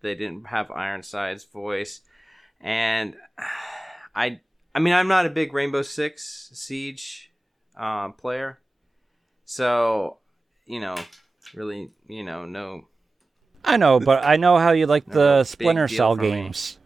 They didn't have Ironside's voice, and I, I mean, I'm not a big Rainbow Six Siege uh, player, so you know, really, you know, no. I know, but I know how you like the big Splinter Cell for me. games.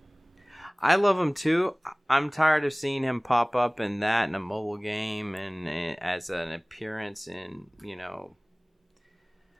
I love him too. I'm tired of seeing him pop up in that in a mobile game and as an appearance in you know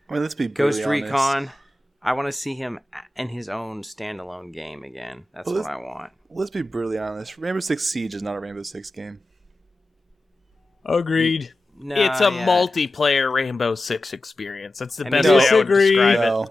I mean, let's be Ghost brutally honest. Recon. I want to see him in his own standalone game again. That's Well, what I want. Let's be brutally honest. Rainbow Six Siege is not a Rainbow Six game. Agreed. No, it's a yeah. multiplayer Rainbow Six experience. That's the I best mean, way I would describe. No, It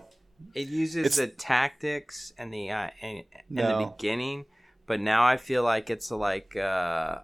uses It's- the tactics and the uh, in, in the beginning, but now I feel like it's like uh,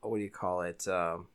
what do you call it? Um,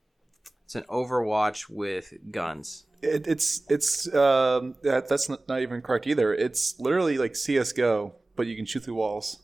it's an Overwatch with guns. it, it's it's um that, that's not, not even correct either. It's literally like CS:GO, but you can shoot through walls.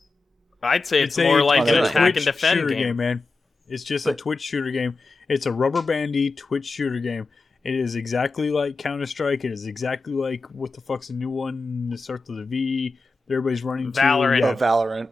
I'd say it's, a- more like an a attack and defend shooter game. man. It's just a Twitch shooter game. It's a rubber bandy Twitch shooter game. It is exactly like Counter Strike. It is exactly like what the fuck's the new one? It starts with a V. Everybody's running to. Valorant. Yeah, Oh, Valorant.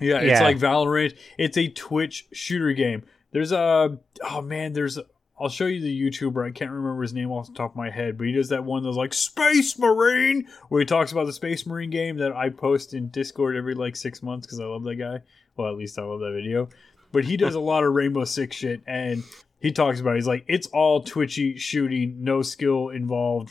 Yeah, it's Yeah. like Valorant. It's a Twitch shooter game. There's a oh man, there's I'll show you the YouTuber. I can't remember his name off the top of my head, but he does that one that's like Space Marine, where he talks about the Space Marine game that I post in Discord every like six months because I love that guy. Well, at least I love that video. But he does a lot of Rainbow Six shit, and he talks about it. he's like it's all twitchy shooting, no skill involved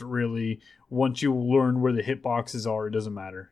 really. Once you learn where the hitboxes are, it doesn't matter.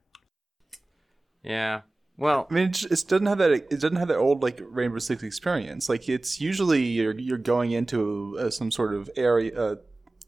Yeah. Well, I mean, it, just, it doesn't have that. It doesn't have that old like Rainbow Six experience. Like it's usually you're you're going into uh, some sort of area, uh,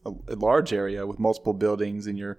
a, a large area with multiple buildings, and you're.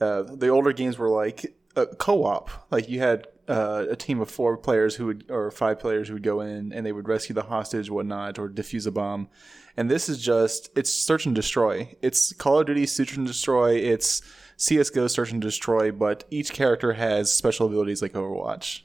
Uh, the older games were like a co-op. Like you had uh, a team of four players who would or five players who would go in and they would rescue the hostage, whatnot, or defuse a bomb. And this is just it's search and destroy. It's Call of Duty search and destroy. It's CS:GO search and destroy, but each character has special abilities like Overwatch.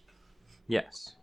yes.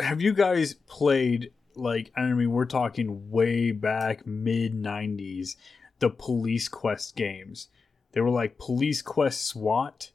have you guys played like I mean we're talking way back mid 90s the police quest games. They were like police quest SWAT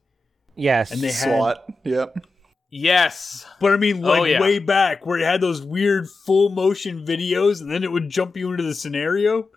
Yes. and they had SWAT. Yep. Yes. but I mean oh, like Oh, yeah. way back where it had those weird full motion videos and then it would jump you into the scenario.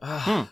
Hmm.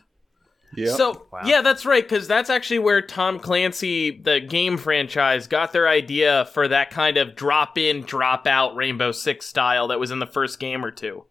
Yep. So Wow. yeah, that's right, because that's actually where Tom Clancy, the game franchise, got their idea for that kind of drop in, drop out Rainbow Six style that was in the first game or two.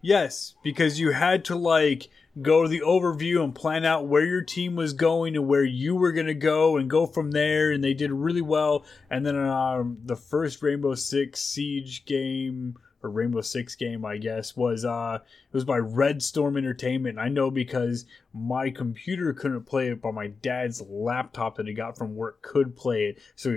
Yes, because you had to like go to the overview and plan out where your team was going and where you were going to go and go from there and they did really well. And then um, the first Rainbow Six Siege game or Rainbow Six game I guess was uh it was by Red Storm Entertainment. I know because my computer couldn't play it but my dad's laptop that he got from work could play it. So he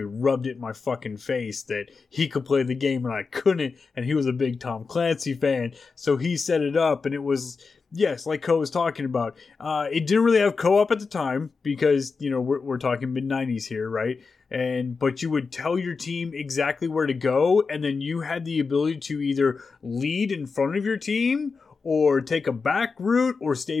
rubbed it in my fucking face that he could play the game and I couldn't. And he was a big Tom Clancy fan. So he set it up and it was yes like KOH was talking about. Uh, it didn't really have co-op at the time because you know we're, we're talking mid 90s here right? And but you would tell your team exactly where to go and then you had the ability to either lead in front of your team or take a back route or stay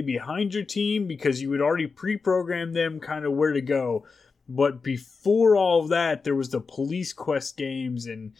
behind your team because you had already pre-programmed them kind of where to go. But before all of that there was the police quest games and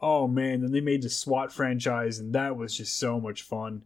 oh man then they made the swat franchise and that was just so much fun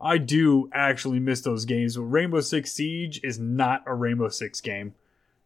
i do actually miss those games but rainbow six siege is not a rainbow six game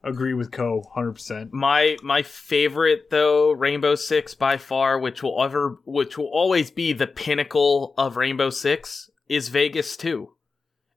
agree with KOH 100% My my favorite though, Rainbow Six by far, which will ever which will always be the pinnacle of Rainbow Six, is Vegas 2.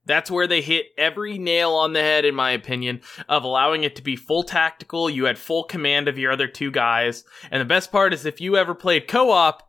That's where they hit every nail on the head, in my opinion, of allowing it to be full tactical. You had full command of your other two guys. And the best part is if you ever played co op,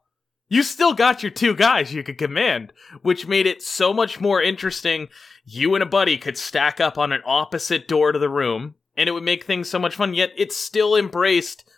you still got your two guys you could command, which made it so much more interesting. You and a buddy could stack up on an opposite door to the room, and it would make things so much fun. Yet it still embraced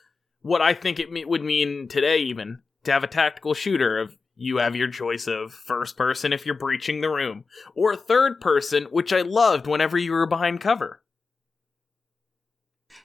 what I think it me- would mean today, even to have a tactical shooter of you have your choice of first person if you're breaching the room, or third person, which I loved whenever you were behind cover.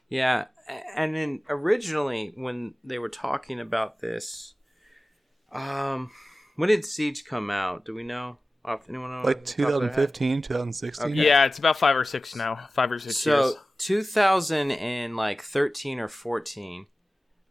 Yeah, and then originally when they were talking about this, um, when did Siege come out? Do we know? Off anyone know? like off the top of their head? 2015, 2016. Okay. Yeah, it's about five or six now. Five or six So years. 2000 and like 13 or 14,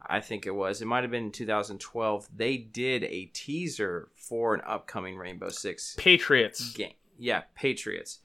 I think it was. It might have been 2012. They did a teaser for an upcoming Rainbow Six Patriots. game. Yeah, Patriots.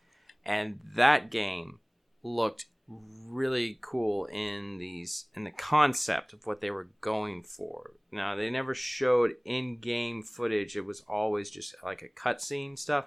And that game looked really cool in these in the concept of what they were going for. Now, they never showed in-game footage. It was always just like a cutscene stuff.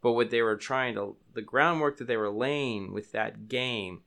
But what they were trying to the groundwork that they were laying with that game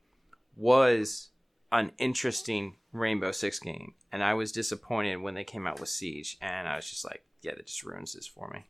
was an interesting Rainbow Six game. And I was disappointed when they came out with Siege and I was just like, yeah, that just ruins this for me.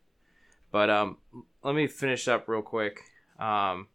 But um, let me finish up real quick. Um,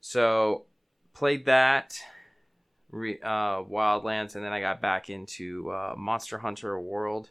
so played that, uh, Wildlands, and then I got back into uh, Monster Hunter World.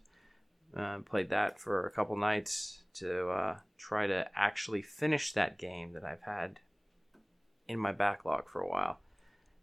Uh, played that for a couple nights to uh, try to actually finish that game that I've had in my backlog for a while,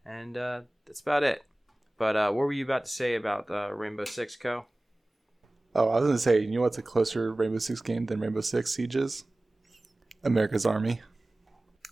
and uh, that's about it. But uh, what were you about to say about uh, Rainbow Six KOH? Oh, I was gonna say, you know what's a closer Rainbow Six game than Rainbow Six Sieges? America's Army.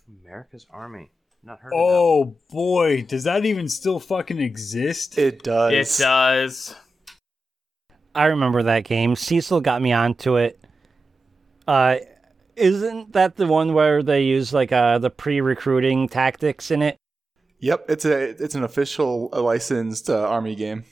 America's Army. Not heard of Oh boy, does that even still fucking exist? It does. It does. I remember that game. Cecil got me onto it. Uh, isn't that the one where they use like uh the pre-recruiting tactics in it? Yep, it's a it's an official uh, licensed uh, army game.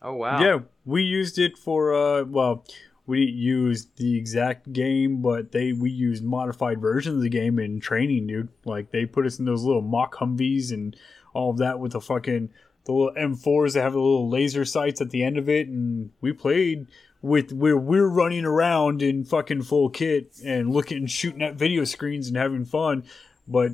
Oh wow. Yeah, we used it for uh well, we didn't use the exact game, but they we used modified versions of the game in training, dude. Like they put us in those little mock Humvees and all of that with the fucking the little M4s that have the little laser sights at the end of it, and we played with where we're running around in fucking full kit and looking and shooting at video screens and having fun. But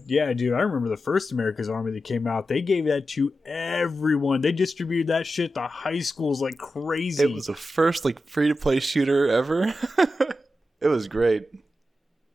yeah, dude, I remember the first America's Army that came out. They gave that to everyone. They distributed that shit to high schools like crazy. It was the first like free to play shooter ever. it was great.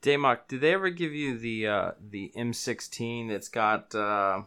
Damok, did they ever give you the uh, the M16 that's got uh,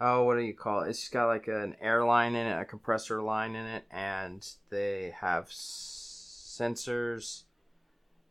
oh, what do you call it? It's just got like an airline in it, a compressor line in it, and they have s- sensors.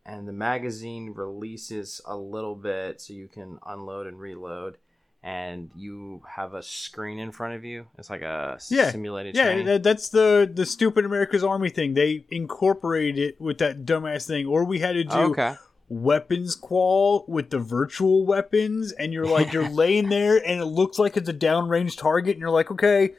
And the magazine releases a little bit so you can unload and reload. And you have a screen in front of you. It's like a Yeah. simulated Yeah, training. that's the the stupid America's Army thing. They incorporated it with that dumbass thing. Or we had to do okay. weapons qual with the virtual weapons, and you're like you're laying there, and it looks like it's a downrange target, and you're like, okay,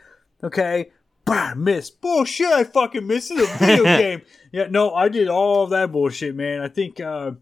okay, bah, miss. Bullshit, I fucking missed it. A video game. Yeah, no, I did all of that bullshit, man. I think uh,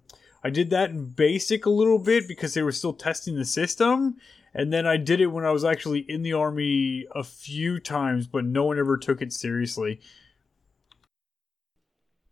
I did that in basic a little bit because they were still testing the system. And then I did it when I was actually in the army a few times, but no one ever took it seriously.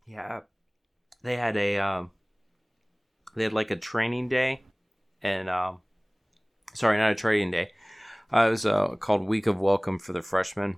Yeah, they had a um, they had like a training day, and um, sorry, not a training day. Uh, it was uh, called Week of Welcome for the freshmen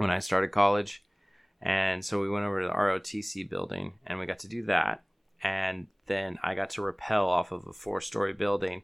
when I started college, and so we went over to the ROTC building and we got to do that, and then I got to rappel off of a four-story building.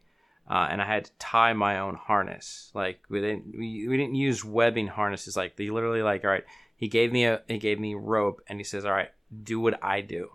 Uh, and I had to tie my own harness. Like we didn't, we, we didn't use webbing harnesses. Like they literally like, all right, he gave me a he gave me rope and he says all right do what i do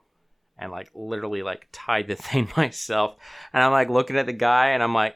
and like literally like tied the thing myself and i'm like looking at the guy and i'm like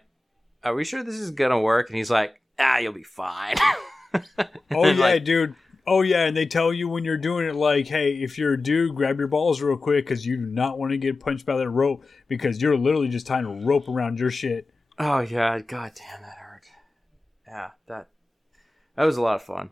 are we sure this is gonna work and he's like ah you'll be fine Oh yeah, like, dude. Oh yeah, and they tell you when you're doing it, like, hey, if you're a dude, grab your balls real quick because you do not want to get punched by that rope because you're literally just tying a rope around your shit. oh yeah god damn that hurt yeah that that was a lot of fun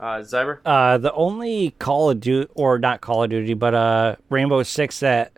uh zyber Uh, the only Call of Duty, or not Call of Duty, but uh, Rainbow Six that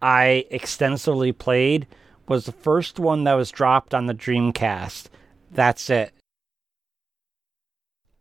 I extensively played was the first one that was dropped on the Dreamcast. That's it.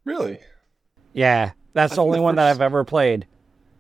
Really? Yeah, that's I the only the one that I've ever played,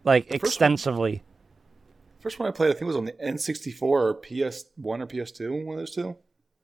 like first extensively. First one I played, I think, was on the N64 or PS1 or PS2, one of those two,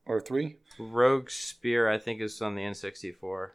or three. rogue spear i think is on the n64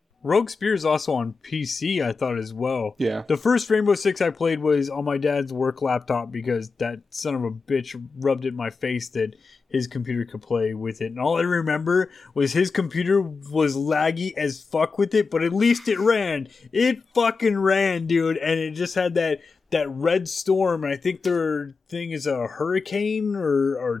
Rogue Spear is also on PC, I thought as well. Yeah. The first Rainbow Six I played was on my dad's work laptop because that son of a bitch rubbed it in my face that his computer could play with it. And all I remember was his computer was laggy as fuck with it, but at least it ran. It fucking ran, dude. And it just had that that red storm. And I think their thing is a hurricane or, or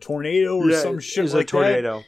tornado or some shit It was like that.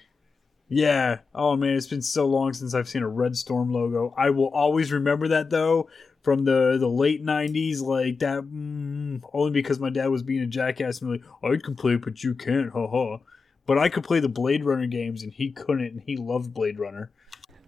Yeah. Oh man, it's been so long since I've seen a Red Storm logo. I will always remember that though from the the late '90s, like that. Mm, only because my dad was being a jackass and like, I can play, but you can't, haha. But I could play the Blade Runner games, and he couldn't, and he loved Blade Runner.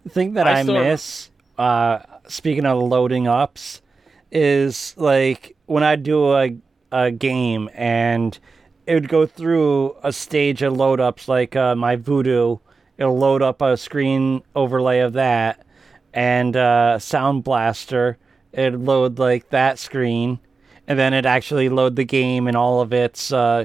The thing that I I, still- miss, uh, speaking of loading ups, is like when I do a, a game and it would go through a stage of load ups, like uh, my Voodoo, it'll load up a screen overlay of that, and uh, Sound Blaster, it'd load like that screen, and then it actually load the game and all of its uh,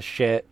shit.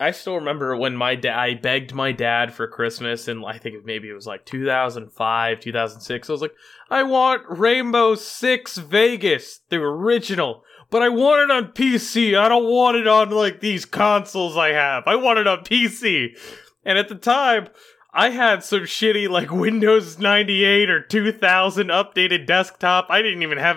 I still remember when my dad I begged my dad for Christmas and I think maybe it was like 2005, 2006. I was like, "I want Rainbow 6 Vegas, the original, but I want it on PC. I don't want it on like these consoles I have. I want it on PC." And at the time, I had some shitty like Windows 98 or 2000 updated desktop. I didn't even have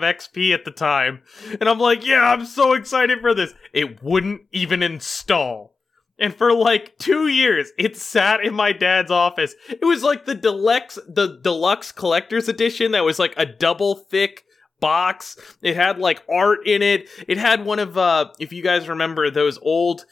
XP at the time. And I'm like, "Yeah, I'm so excited for this." It wouldn't even install. And for like two years, it sat in my dad's office. It was like the deluxe, the deluxe collector's edition that was like a double thick box. It had like art in it. It had one of, uh, if you guys remember those old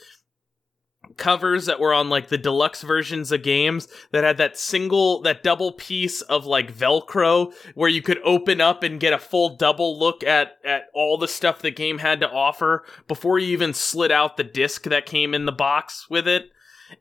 covers that were on like the deluxe versions of games that had that single that double piece of like velcro where you could open up and get a full double look at at all the stuff the game had to offer before you even slid out the disc that came in the box with it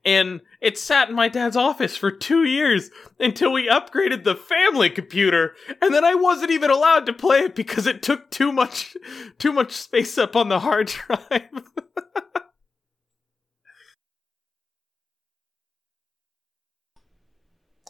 and it sat in my dad's office for two years until we upgraded the family computer and then i wasn't even allowed to play it because it took too much too much space up on the hard drive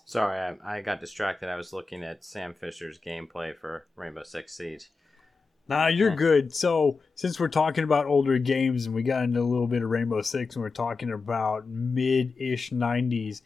Sorry, I, I got distracted. I was looking at Sam Fisher's gameplay for Rainbow Six Siege. Nah, you're good. So, since we're talking about older games and we got into a little bit of Rainbow Six and we're talking about mid ish 90s,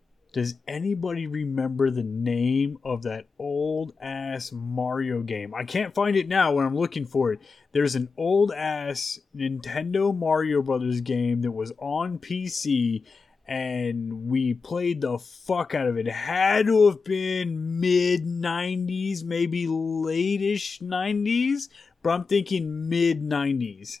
does anybody remember the name of that old ass Mario game? I can't find it now when I'm looking for it. There's an old ass Nintendo Mario Brothers game that was on PC and we played the fuck out of it. It had to have been mid 90s, maybe late-ish 90s, but I'm thinking mid 90s.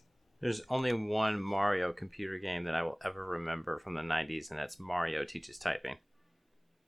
There's only one Mario computer game that I will ever remember from the 90s, and that's Mario Teaches Typing.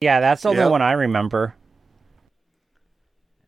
Yeah, that's the only Yep. one I remember.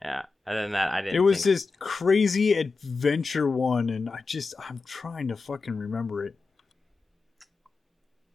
Yeah. Other than that, I didn't. It was think- this crazy adventure one, and I just I'm trying to fucking remember it.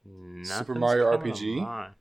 Nothing's Mario RPG?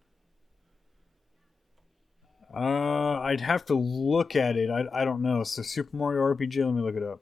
Uh, I'd have to look at it. I I don't know. So Super Mario RPG. Let me look it up.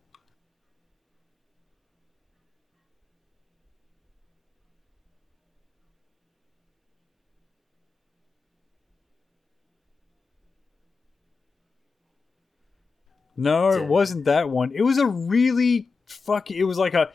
No, it wasn't that one. It was a really fucking. It was like a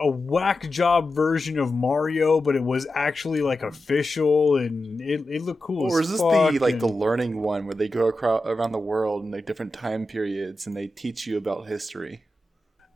a whack job version of Mario, but it was actually like official and it, it looked cool. Or as is this fuck the like the learning one where they go across, around the world in like different time periods and they teach you about history?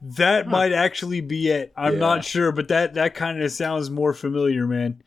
That might actually be it. I'm Yeah. not sure, but that that kind of sounds more familiar, man.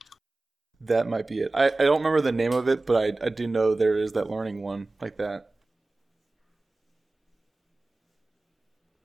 That might be it. I, I don't remember the name of it, but I, I do know there is that learning one like that.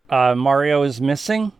Uh, Mario is missing.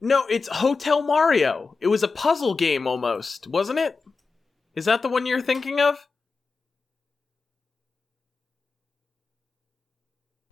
No, it's Hotel Mario. It was a puzzle game almost, wasn't it? Is that the one you're thinking of?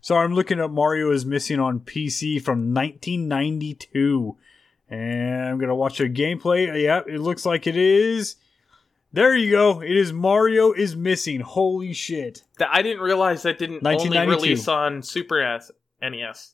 So I'm looking up Mario is missing on PC from 1992, and I'm gonna watch a gameplay. Yeah, it looks like it is. There you go. It is Mario is missing. Holy shit! That I didn't realize that didn't only 1992. release on Super NES.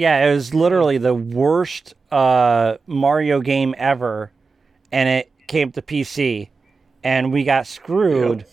Yeah, it was literally the worst uh, Mario game ever, and it came to PC, and we got screwed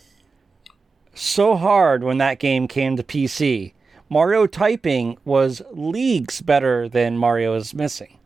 so hard when that game came to PC. Mario typing was leagues better than Mario is missing.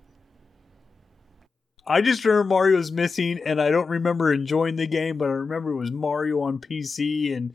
I just remember Mario is missing, and I don't remember enjoying the game, but I remember it was Mario on PC, and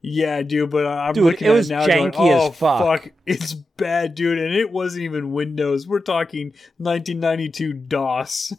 yeah, dude. But I- I'm Dude, looking it at was it now, going, janky as oh, fuck." It's bad, dude, and it wasn't even Windows. We're talking 1992 DOS.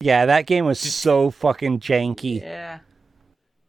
Yeah, that game was so fucking janky. Yeah.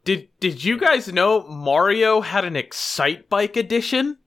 Did Did you guys know Mario had an Excitebike edition?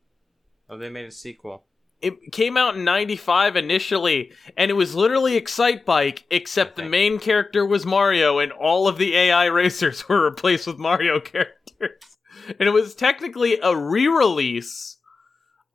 Oh, they made a sequel. It came out in 95 initially, and it was literally Excitebike, except the main character was Mario, and all of the AI racers were replaced with Mario characters. And it was technically a re release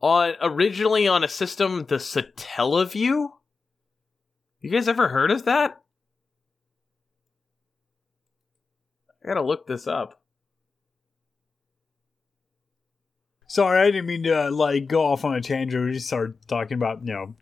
on originally on a system, the Satellaview. You guys ever heard of that? I gotta look this up. Sorry, I didn't mean to uh, like go off on a tangent. We just started talking about you know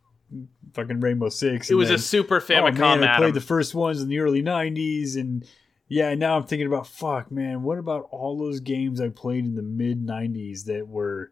fucking Rainbow Six. It was a then- Super oh Famicom man, I played the first ones in the early '90s, and yeah, now I'm thinking about fuck, man. What about all those games I played in the mid '90s that were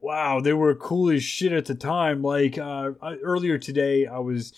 wow, they were cool as shit at the time. Like uh, I, earlier today, I was.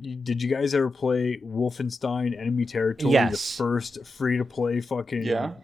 Did you guys ever play Wolfenstein Enemy Territory? The first free to play fucking Yeah.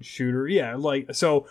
shooter. Yeah, like so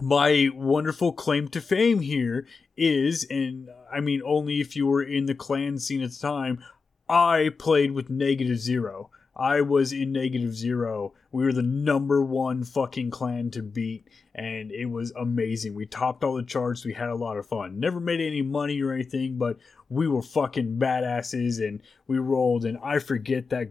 my wonderful claim to fame here is and I mean only if you were in the clan scene at the time, I played with negative zero. I was in negative zero. We were the number one fucking clan to beat, and it was amazing. We topped all the charts. We had a lot of fun. Never made any money or anything, but we were fucking badasses, and we rolled. And I forget that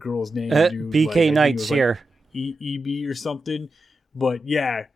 girl's name. Uh, dude, BK it Knights like here. E- EB or something. But yeah,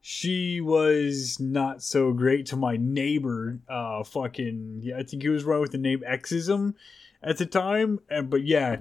she was not so great to my neighbor. Uh, fucking yeah, I think he was right with the name Xism at the time. And but yeah,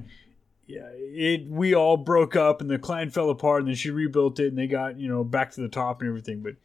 yeah, it we all broke up and the clan fell apart, and then she rebuilt it, and they got you know back to the top and everything. But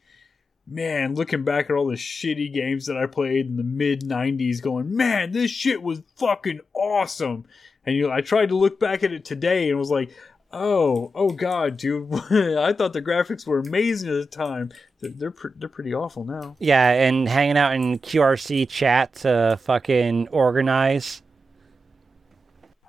man, looking back at all the shitty games that I played in the mid '90s, going, man, this shit was fucking awesome. And you know, I tried to look back at it today and was like, Oh, oh god, dude! I thought the graphics were amazing at the time. They're they're, pre- they're pretty awful now. Yeah, and hanging out in QRC chat to fucking organize.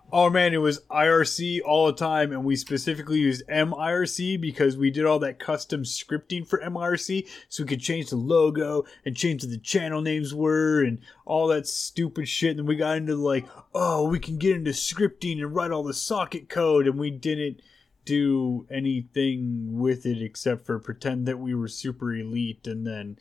Oh man, it was IRC all the time, and we specifically used MIRC because we did all that custom scripting for MIRC, so we could change the logo and change what the channel names were and all that stupid shit. And we got into like, oh, we can get into scripting and write all the socket code, and we didn't do anything with it except for pretend that we were super elite, and then,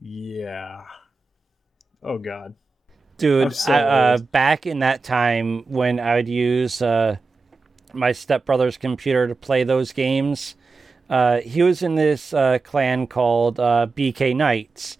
yeah. Oh god. Dude, so I, uh, back in that time when I would use uh, my stepbrother's computer to play those games, uh, he was in this uh, clan called uh, BK Knights,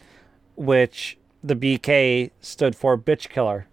which the BK stood for Bitch Killer.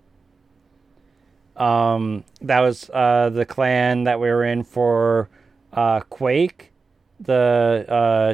Um, that was uh, the clan that we were in for uh, Quake, the uh,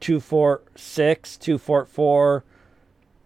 246, 244,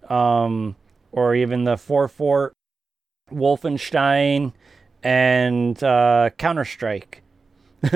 um, or even the 44 Wolfenstein and uh, Counter Strike.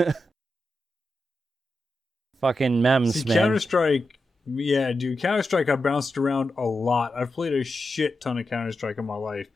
Fucking memes, See, man. Counter Strike, yeah, dude, Counter Strike. I bounced around a lot. I've played a shit ton of Counter Strike in my life.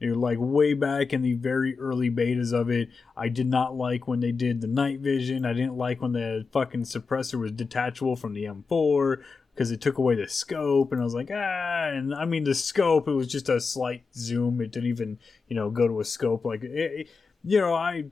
You're like way back in the very early betas of it, I did not like when they did the night vision. I didn't like when the fucking suppressor was detachable from the M4 because it took away the scope. And I was like, ah. And I mean, the scope, it was just a slight zoom. It didn't even, you know, go to a scope. Like, it, it- you know, I,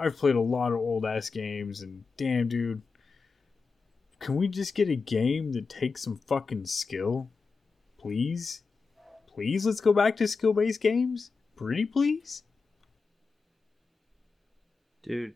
I've played a lot of old ass games, and damn, dude, can we just get a game that takes some fucking skill? Please? Please let's go back to skill based games? Pretty please? Dude,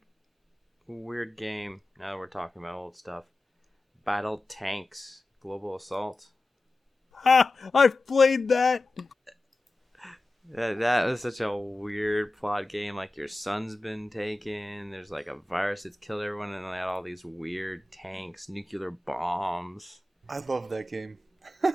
weird game. Now that we're talking about old stuff. Battle Tanks Global Assault. Ha! I've played that! That, that was such a weird plot game. Like your son's been taken. There's like a virus that's killed everyone, and they had all these weird tanks, nuclear bombs. I love that game.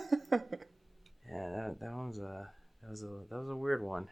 Yeah, that that was a that was a that was a weird one.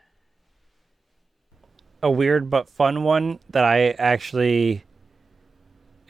a weird but fun one that I actually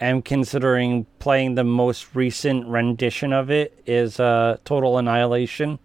am considering playing the most recent rendition of it is uh, Total Annihilation.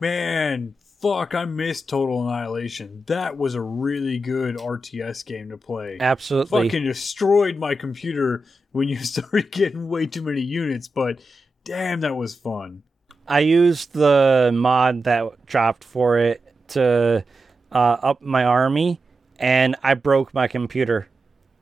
Man, fuck, I missed Total Annihilation. That was a really good RTS game to play. Absolutely. Fucking destroyed my computer when you started getting way too many units, but damn, that was fun. I used the mod that dropped for it to uh, up my army, and I broke my computer.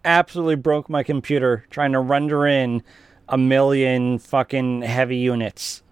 Absolutely broke my computer trying to render in a million fucking heavy units.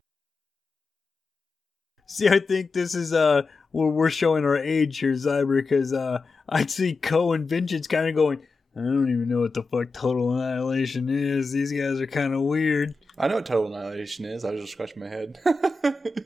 See, I think this is uh where we're showing our age here, Zyber, because uh I see KOH and Vintage kind of going. I don't even know what the fuck Total Annihilation is. These guys are kind of weird. I know what Total Annihilation is. I was just scratching my head.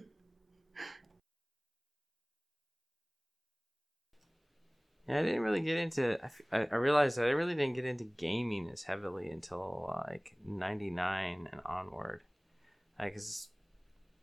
Yeah, I didn't really get into. I, I realized that I really didn't get into gaming as heavily until like '99 and onward. Like, 'cause,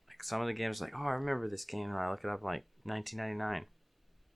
like some of the games, like, oh, I remember this game, and I look it up, like 1999,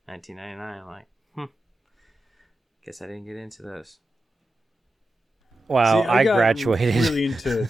1999. I'm like, hmm. Guess I didn't get into those. Wow, See, I, got graduated. Really into.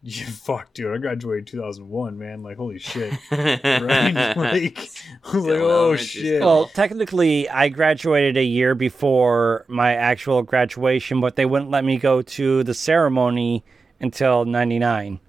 Yeah, fuck, dude. I graduated 2001, man. Like, holy shit. Right? right? like, I was Still like, oh shit. Well, technically, I graduated a year before my actual graduation, but they wouldn't let me go to the ceremony until 99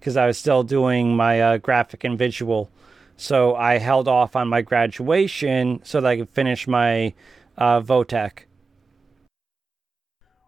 because I was still doing my uh, graphic and visual. So I held off on my graduation so that I could finish my uh, VOTEC.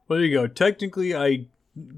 Well, there you go. Technically, I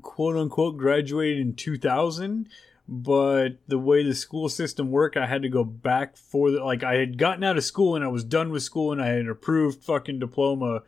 quote unquote graduated in 2000, but the way the school system worked, I had to go back for the like I had gotten out of school and I was done with school and I had an approved fucking diploma,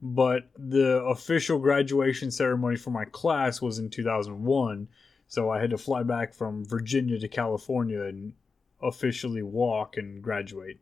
but the official graduation ceremony for my class was in 2001, so I had to fly back from Virginia to California and officially walk and graduate.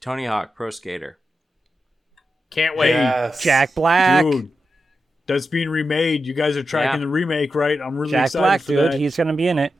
Tony Hawk Pro Skater. Can't wait. yes. Jack Black. Dude, that's being remade. You guys are tracking Yeah. the remake, right? I'm really Jack excited Black, for dude. that. He's going to be in it.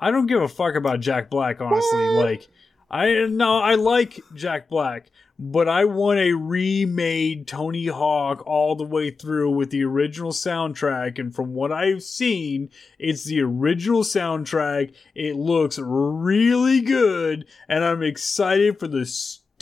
I don't give a fuck about Jack Black, honestly. Like, I no, I like Jack Black, but I want a remade Tony Hawk all the way through with the original soundtrack. And from what I've seen, it's the original soundtrack. It looks really good, and I'm excited for the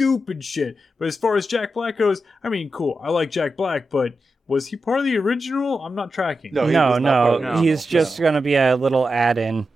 stupid shit. But as far as Jack Black goes, I mean, cool. I like Jack Black, but was he part of the original? I'm not tracking. No, he no, was part no, of the No. he's just gonna be a little add-in.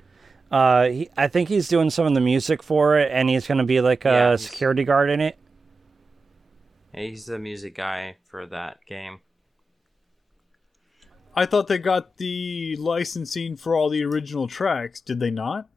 Uh, he, I think he's doing some of the music for it, and he's gonna be like a Yeah, security guard in it. He's the music guy for that game. I thought they got the licensing for all the original tracks. Did they not?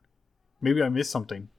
Maybe I missed something.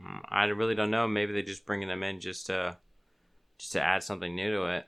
Hmm, I really don't know. Maybe they're just bringing them in just to just to add something new to it.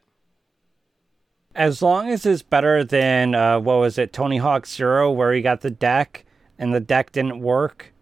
As long as it's better than uh, what was it, Tony Hawk Zero, where he got the deck and the deck didn't work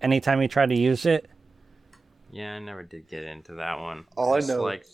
anytime he tried to use it. Yeah, I never did get into that one. All I just know- liked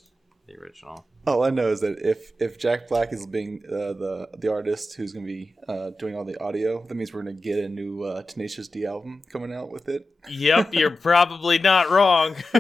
the original. All I know is that if if Jack Black is being uh, the the artist who's going to be uh, doing all the audio, that means we're going to get a new uh, Tenacious D album coming out with it. Yep, you're probably not wrong.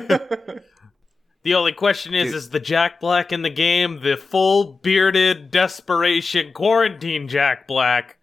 the only question is: Dude. is the Jack Black in the game the full bearded desperation quarantine Jack Black,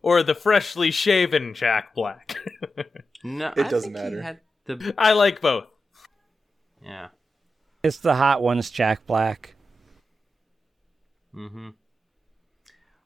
or the freshly shaven Jack Black? No, It I doesn't matter. the I like both. yeah. It's the hot ones, Jack Black. Mm-hmm.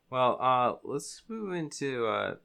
Well, uh, let's move into uh,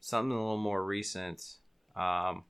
something a little more recent. Um,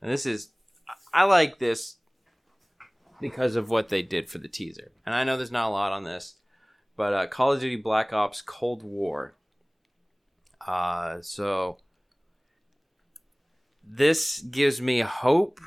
and this is, I like this because of what they did for the teaser. And I know there's not a lot on this, but uh, Call of Duty Black Ops Cold War. Uh, so this gives me hope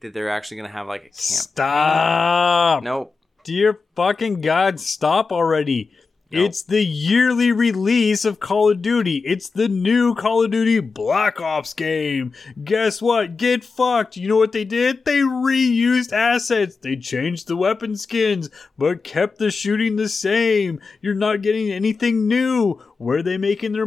that they're actually going to have like a camp. Stop! Nope. Dear fucking God, stop already. No. It's the yearly release of Call of Duty. It's the new Call of Duty Black Ops game. Guess what? Get fucked. You know what they did? They reused assets. They changed the weapon skins, but kept the shooting the same. You're not getting anything new. Where are they making their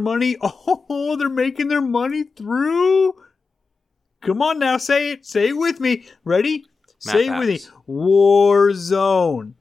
money? Oh, they're making their money through. Come on now, say it. Say it with me. Ready? Map say it with me. Warzone.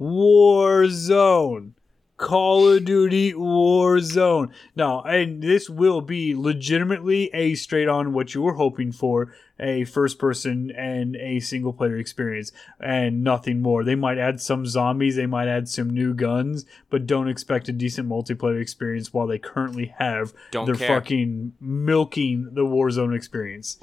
Warzone. Call of Duty Warzone. Now, and this will be legitimately a straight on what you were hoping for a first person and a single player experience and nothing more. They might add some zombies, they might add some new guns, but don't expect a decent multiplayer experience while they currently have Don't they're care. fucking milking the Warzone experience.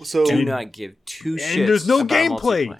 So do not give two shits. And there's no about gameplay. multiplayer.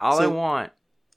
All I want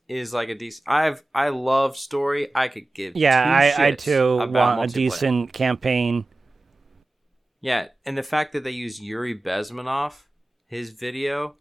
is like a decent. I've I love story. I could give. Yeah, two I, I too want a decent campaign. Yeah, and the fact that they use Yuri Bezmenov, his video,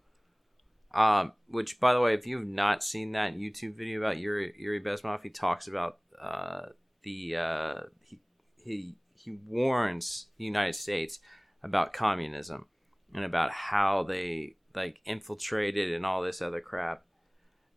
um, which by the way, if you have not seen that YouTube video about Yuri Yuri Bezmenov, he talks about uh, the uh, he he he warns the United States about communism and about how they like infiltrated and all this other crap.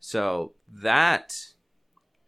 So that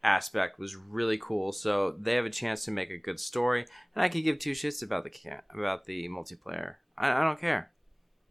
aspect was really cool. So they have a chance to make a good story, and I could give two shits about the about the multiplayer. I, I don't care,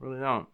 really don't.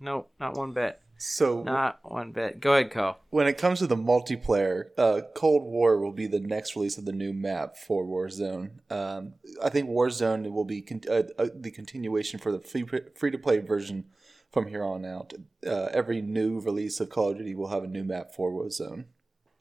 No, not one bit. so Not one bit. Go ahead, KOH. when it comes to the multiplayer, uh, Cold War will be the next release of the new map for Warzone. Um, I think Warzone will be con- uh, uh, the continuation for the free free to play version from here on out. Uh, every new release of Call of Duty will have a new map for Warzone.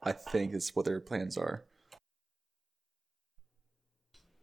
I think is what their plans are.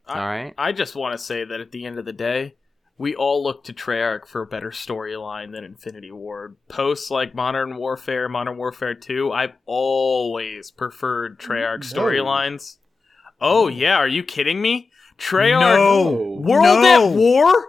All right. I just want to say that at the end of the day, we all look to Treyarch for a better storyline than Infinity Ward. Posts like Modern Warfare, Modern Warfare 2, I've always preferred Treyarch No. storylines. Oh, yeah, are you kidding me? Treyarch. No. World No. at War?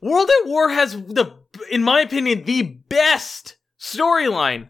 World at War has the, in my opinion, the best storyline.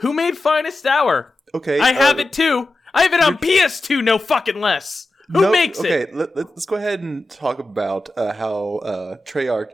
Who made Finest Hour? Okay, I have uh, it too. I have it on PS2, no fucking less. Who no- makes okay, it? let, let's go ahead and talk about uh, how uh, Treyarch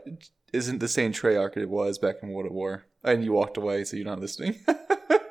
isn't the same Treyarch it was back in World at War. And you walked away, so you're not listening.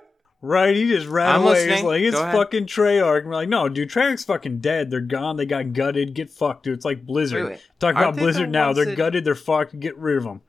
Right, he just ran I'm away. He's like, it's fucking Treyarch. And we're like, no, dude, Treyarch's fucking dead. They're gone. They got gutted. Get fucked, dude. It's like Blizzard. Wait, wait. Talk Aren't about they the Blizzard now. They're that- gutted. They're fucked. Get rid of them.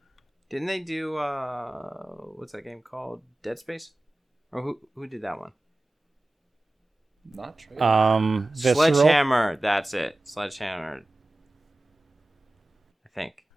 Didn't they do uh what's that game called? Dead Space? Or who who did that one? Not true. Um, Visceral. Sledgehammer. That's it. Sledgehammer. I think.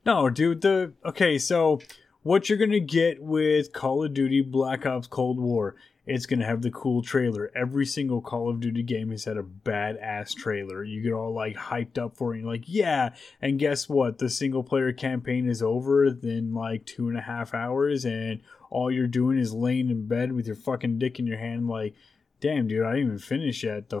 No, dude. The okay. So what you're gonna get with Call of Duty Black Ops Cold War? It's gonna have the cool trailer. Every single Call of Duty game has had a badass trailer. You get all like hyped up for it. And you're like, yeah. And guess what? The single player campaign is over in like two and a half hours, and all you're doing is laying in bed with your fucking dick in your hand, like, damn, dude, I didn't even finish yet. The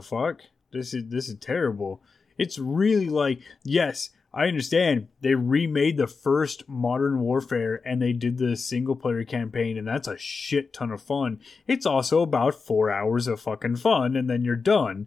fuck? This is this is terrible. It's really like, yes, I understand they remade the first Modern Warfare and they did the single player campaign, and that's a shit ton of fun. It's also about four hours of fucking fun, and then you're done.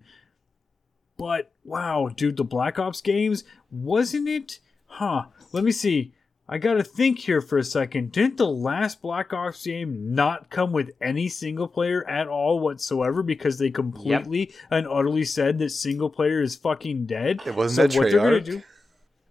But wow, dude, the Black Ops games, wasn't it? Huh. Let me see. I gotta think here for a second. Didn't the last Black Ops game not come with any single player at all whatsoever because they completely and utterly said that single player is fucking dead? It wasn't So that what they're gonna Treyarch? do-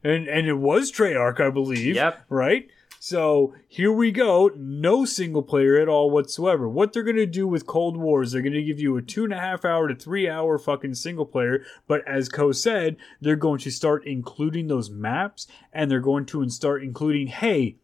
And and it was Treyarch, I believe. Yep. Right? So here we go. No single player at all whatsoever. What they're gonna do with Cold War is they're gonna give you a two and a half hour to three hour fucking single player. But as KOH said, they're going to start including those maps and they're going to start including, hey,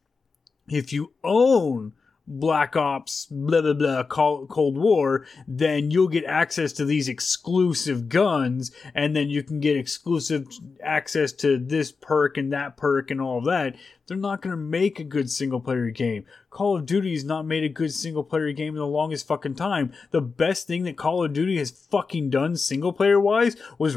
if you own Black Ops, blah blah blah, Col- Cold War, then you'll get access to these exclusive guns, and then you can get exclusive access to this perk and that perk and all of that. They're not gonna make a good single player game. Call of Duty has not made a good single player game in the longest fucking time. The best thing that Call of Duty has fucking done single player wise was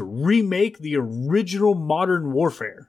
remake the original Modern Warfare.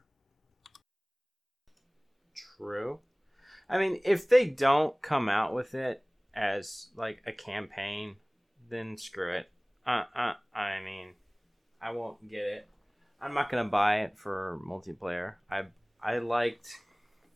True. I mean, if they don't come out with it as like a campaign, then screw it. Uh, uh, I mean, I won't get it. I'm not gonna buy it for multiplayer. I I liked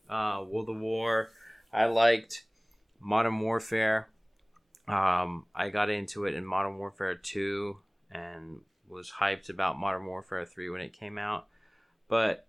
uh, World of War. I liked Modern Warfare. Um, I got into it in Modern Warfare 2 and was hyped about Modern Warfare 3 when it came out. But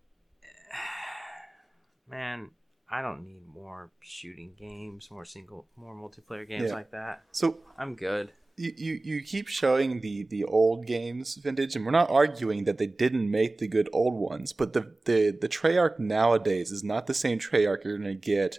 man, I don't need more shooting games, more single, more multiplayer games Yeah. like that. So I'm good. you, you you keep showing the the old games vintage, and we're not arguing that they didn't make the good old ones, but the the the Treyarch nowadays is not the same Treyarch you're gonna get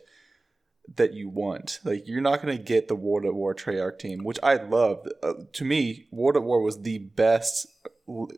that you want. Like you're not gonna get the World at War Treyarch team, which I love. Uh, to me, World at War was the best,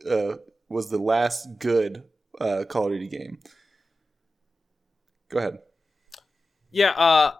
uh, was the last good uh, Call of Duty game. Go ahead. Yeah, uh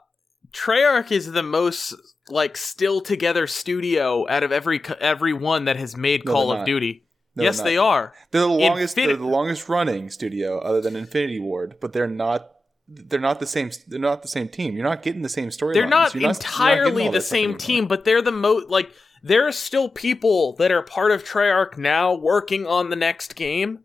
Treyarch is the most like still together studio out of every every one that has made No, Call of not. Duty. No, yes, they're They're the longest. Infini- they're the longest running studio, other than Infinity Ward. But they're not. They're not the same. They're not the same team. You're not getting the same story. They're not you're entirely all the same team, but they're the most like there are still people that are part of Treyarch now working on the next game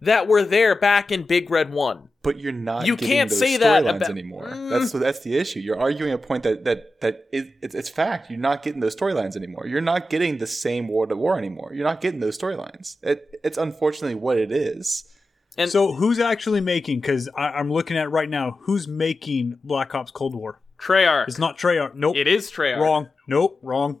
that were there back in Big Red 1. But you're not. You getting can't those say that about- anymore. Mm. That's that's the issue. You're arguing a point that that that is, it's, it's fact. You're not getting those storylines anymore. You're not getting the same World of War anymore. You're not getting those storylines. It, it's unfortunately what it is. And So who's actually making? Because I'm looking at right now. Who's making Black Ops Cold War? Treyarch. It's not Treyarch. Nope. It is Treyarch. Wrong. Nope. Wrong.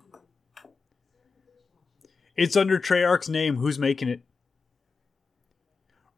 It's under Treyarch's name. Who's making it?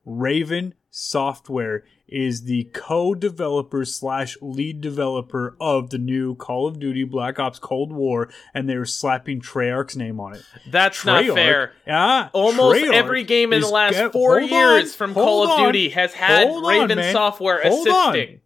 Raven Software is the co-developer slash lead developer of the new Call of Duty Black Ops Cold War, and they're slapping Treyarch's name on it. That's not fair. Yeah, Almost Treyarch every game in the last Get- four years on, from Call of on, Duty has had on, Raven man. Software Hold assisting.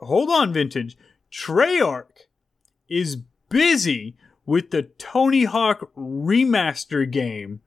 Hold on, Vintage. Treyarch is busy with the Tony Hawk remaster game,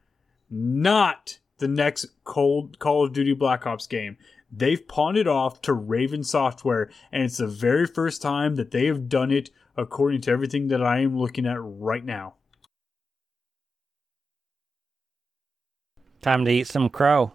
not the next Cold Call of Duty Black Ops game. They've pawned it off to Raven Software, and it's the very first time that they have done it according to everything that I am looking at right now. Time to eat some crow.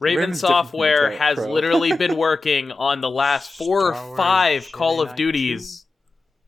Raven Raven's Software has Pro. literally been working on the last four Star or Wars five Call Jedi of Duties.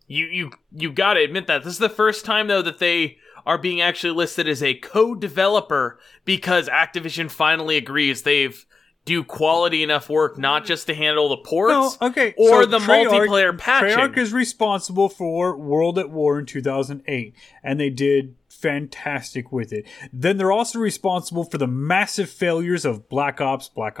You you you got to admit that this is the first time though that they are being actually listed as a co-developer because Activision finally agrees they've do quality enough work not hmm. just to handle the No, ports okay. or so the Treyarch- multiplayer patching. Treyarch is responsible for World at War in 2008, and they did fantastic with it. Then they're also responsible for the massive failures of Black Ops, Black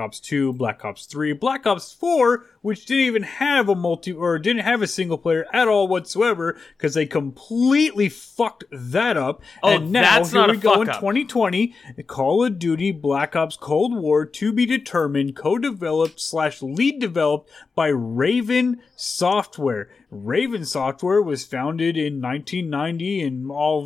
Ops 2, Black Ops 3, Black Ops 4, which didn't even have a multi or didn't have a single player at all whatsoever because they completely fucked that up. Oh, and now that's here not we go in up. 2020, Call of Duty Black Ops Cold War to be determined, co-developed slash lead developed by Raven Software. Raven Software was founded in 1990 and all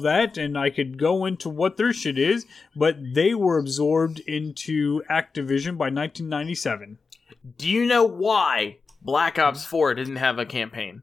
that, and I could go into what their shit is, but they were absorbed into Activision by 1997. Do you know why Black Ops 4 didn't have a campaign?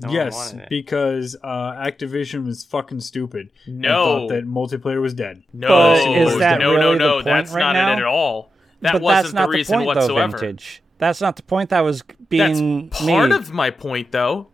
No yes, because uh, Activision was fucking stupid. and No. thought that multiplayer was dead. No, But is that no, no, really the no. point That's right not now? it at all. That but wasn't that's not the reason point, whatsoever. though, Vintage. That's not the point that was That's being part made. of my point, though.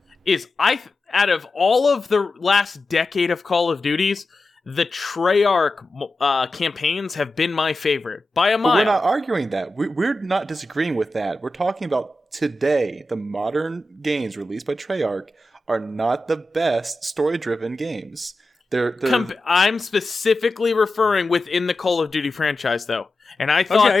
Is I out of all of the last decade of Call of Duties, the Treyarch uh, campaigns have been my favorite by a But mile. we're not arguing that. We, we're not disagreeing with that. We're talking about today. The modern games released by Treyarch are not the best story-driven games. They're, they're Com- I'm specifically referring within the Call of Duty franchise, though, and I thought Okay,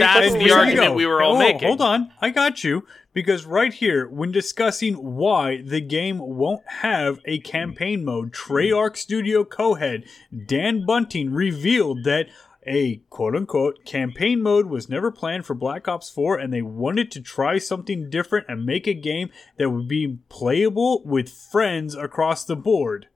that's the argument we were all Oh, making. Hold on, I got you. Because right here, when discussing why the game won't have a campaign mode, Treyarch Studio co-head Dan Bunting revealed that a quote-unquote campaign mode was never planned for Black Ops 4 and they wanted to try something different and make a game that would be playable with friends across the board.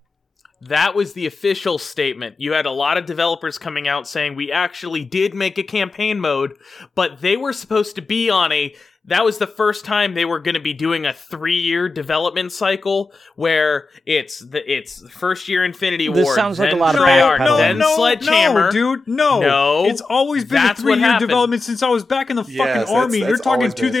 That was the official statement. You had a lot of developers coming out saying we actually did make a campaign mode, but they were supposed to be on a that was the first time they were going to be doing a 3-year development cycle where it's the it's the first year Infinity War. This sounds like a lot of Treyarch, backpedaling. then no, Sledgehammer. No, dude, no. No. It's always been That's a three year development since I was back in the Yes, fucking that's- army. You're that's talking always been a thing.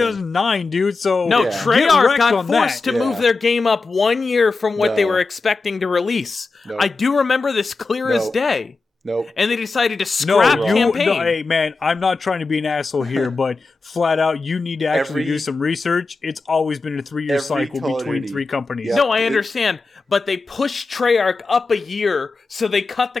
2009, dude. So No, Yeah. Get Treyarch got on forced that. to move their game up one year from what they were expecting to release. No. I do remember this clear as day. Nope. And they decided to No, scrap you, campaign. no, hey man, I'm not trying to be an asshole here, but flat out, you need to actually Every- do some research. It's always been a three year cycle between three companies. Yeah. No, I understand, but they pushed Treyarch up a year, so they cut the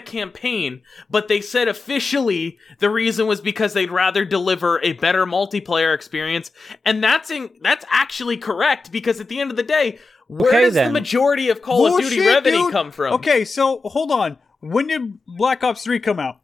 campaign. But they said officially the reason was because they'd rather deliver a better multiplayer experience, and that's in, that's actually correct because at the end of the day, where Okay, does then. the majority of Call of Duty revenue dude. come from? Okay, so hold on. When did Black Ops 3 come out?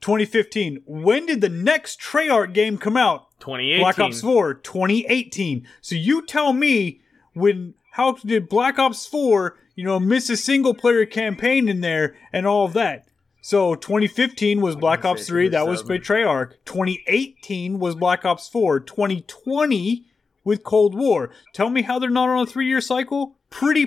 2015. When did the next Treyarch game come out? 2018. Black Ops 4, 2018. So you tell me when how did Black Ops 4, you know, miss a single player campaign in there and all of that? So 2015 was Black Ops 3, that was by Treyarch. 2018 was Black Ops 4. 2020 with Cold War. Tell me how they're not on a three year cycle? Pretty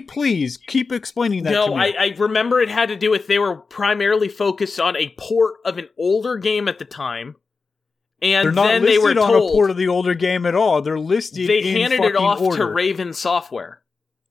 please. Keep explaining that to No. I, I remember it had to do with they were primarily focused on a port of an older game at the time, and they're not then they listed were on told a port of the older game at all. They're listed they in handed it off to. Raven Software.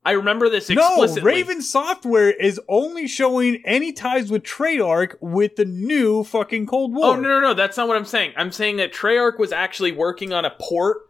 I remember this explicitly. No. Raven Software is only showing any ties with Treyarch with the new fucking Cold oh, War. Oh no, no, no, that's not what I'm saying. I'm saying that Treyarch was actually working on a port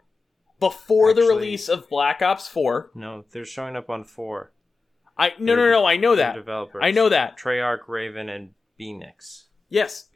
before the release of Black Ops 4. No, they're showing up on four. I no, no, no, I know that. Developers. I know that. Treyarch, Raven, and Phoenix. Yes.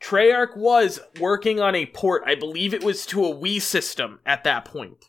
Treyarch was working on a port. I believe it was to a Wii system at that point.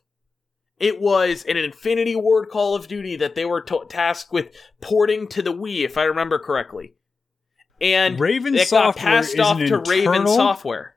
It was an Infinity Ward Call of Duty that they were to- tasked with porting to the Wii, if I remember correctly. And Raven it got Software passed is off an to Raven internal- Software.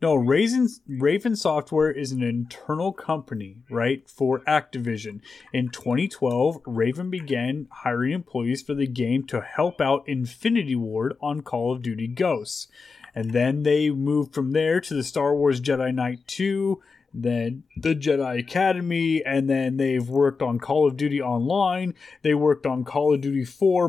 No, Raven, Raven Software is an internal company, right, for Activision. In 2012, Raven began hiring employees for the game to help out Infinity Ward on Call of Duty Ghosts. And then they moved from there to the Star Wars Jedi Knight 2, then the Jedi Academy, and then they've worked on Call of Duty Online. They worked on Call of Duty 4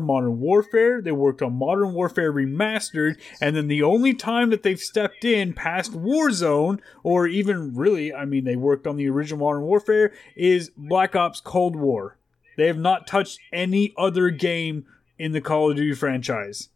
Modern Warfare. They worked on Modern Warfare Remastered. And then the only time that they've stepped in past Warzone, or even really, I mean, they worked on the original Modern Warfare, is Black Ops Cold War. They have not touched any other game in the Call of Duty franchise.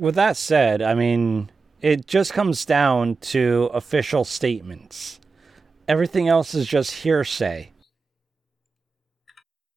with that said, I mean, it just comes down to official statements. Everything else is just hearsay.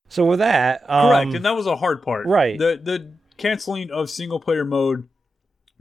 So with that, um, Correct, and that was a hard part. right. The the canceling of single player mode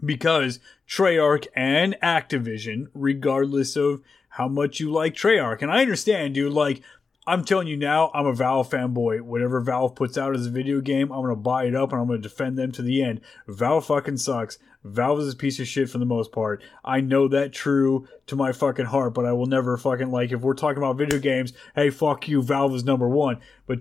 because Treyarch and Activision, regardless of how much you like Treyarch, and I understand, dude. Like I'm telling you now, I'm a Valve fanboy. Whatever Valve puts out as a video game, I'm gonna buy it up and I'm gonna defend them to the end. Valve fucking sucks. Valve is a piece of shit for the most part. I know that true to my fucking heart, but I will never fucking like if we're talking about video games, hey fuck you, Valve is number one. But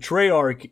Treyarch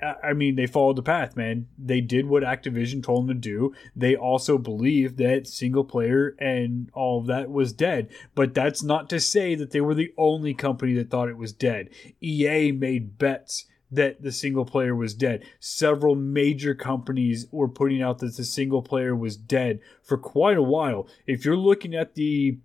I mean, they followed the path, man. They did what Activision told them to do. They also believed that single player and all of that was dead. But that's not to say that they were the only company that thought it was dead. EA made bets that the single player was dead. Several major companies were putting out that the single player was dead for quite a while. If you're looking at the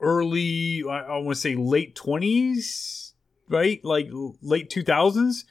early, I, I want to say late 20s, right? Like late 2000s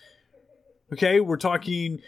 Okay, we're talking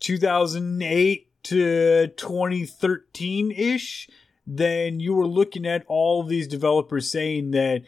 2008 to 2013 ish. Then you were looking at all these developers saying that,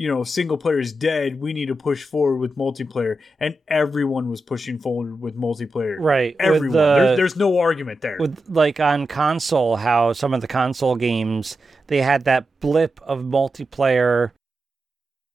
you know, single player is dead. We need to push forward with multiplayer. And everyone was pushing forward with multiplayer. right Everyone. the- There- there's no argument there. with like on console how some of the console games they had that blip of multiplayer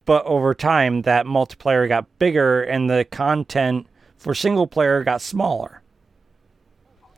but over time that multiplayer got bigger and the content for single player got smaller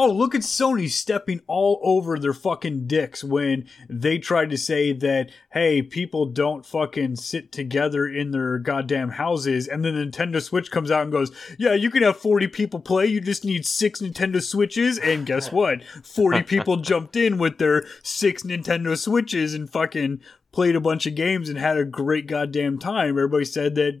Oh, look at Sony stepping all over their fucking dicks when they tried to say that, hey, people don't fucking sit together in their goddamn houses. And then the Nintendo Switch comes out and goes, yeah, you can have 40 people play. You just need six Nintendo Switches. And guess what? 40 people jumped in with their six Nintendo Switches and fucking played a bunch of games and had a great goddamn time. Everybody said that,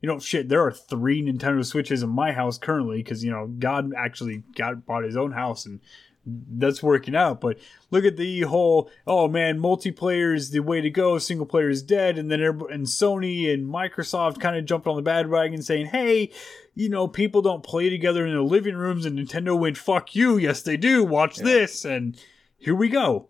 you know, shit, there are three Nintendo Switches in my house currently because, you know, God actually got bought his own house and that's working out. But look at the whole, oh man, multiplayer is the way to go, single player is dead. And then and Sony and Microsoft kind of jumped on the bad wagon saying, hey, you know, people don't play together in their living rooms. And Nintendo went, fuck you. Yes, they do. Watch this. And here we go.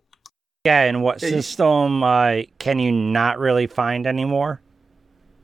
yeah and what system uh, can you not really find anymore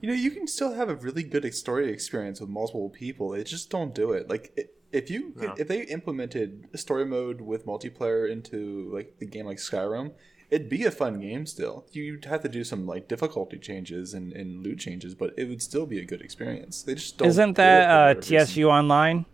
You know, you can still have a really good story experience with multiple people. They just don't do it. Like, if you could, No. if they implemented a story mode with multiplayer into like the game like Skyrim, it'd be a fun game still. You'd have to do some like difficulty changes and, and loot changes, but it would still be a good experience. They just don't. isn't that uh, whatever reason. tsu online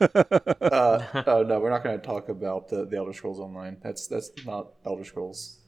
Uh, oh no, we're not going to talk about the, the Elder Scrolls Online. That's that's not Elder Scrolls.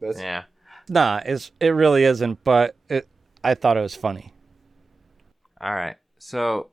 That's Yeah. nah it's, it really isn't but it, i thought it was funny All right. So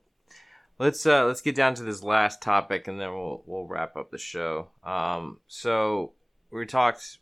let's uh let's get down to this last topic and then we'll we'll wrap up the show. Um so we talked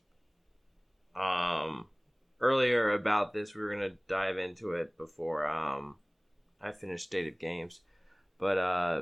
um earlier about this. We were to dive into it before um I finished State of Games. But uh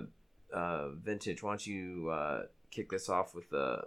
uh Vintage, why don't you uh kick this off with the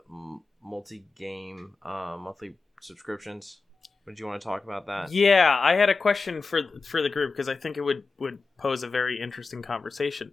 multi-game uh monthly subscriptions? Would you want to talk about that? Yeah, I had a question for for the group because I think it would would pose a very interesting conversation.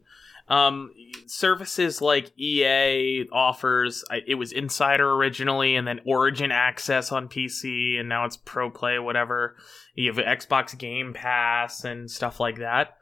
Um, services like EA offers, it was Insider originally, and then Origin Access on PC, and now it's Pro Play, whatever. You have Xbox Game Pass and stuff like that.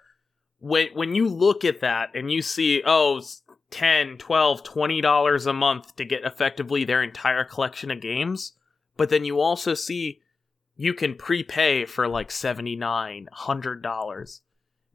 When when you look at that and you see, oh, 10 12 20 dollars a month to get effectively their entire collection of games but then you also see you can prepay for like $7900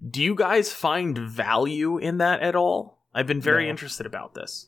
do you guys find value in that at all i've been very No. interested about this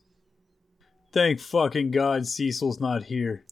Thank fucking God Cecil's not here.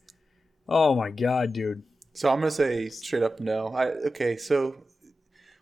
Oh my God, dude. So I'm gonna say straight up no. I okay. So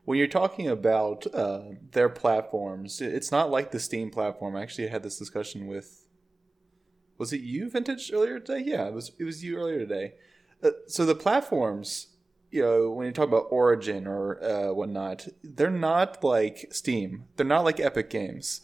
when you're talking about uh, their platforms, it's not like the Steam platform. I actually had this discussion with. Was it you, Vintage, earlier today? Yeah, it was. It was you earlier today. Uh, so the platforms, you know, when you talk about Origin or uh, whatnot, they're not like Steam. They're not like Epic Games.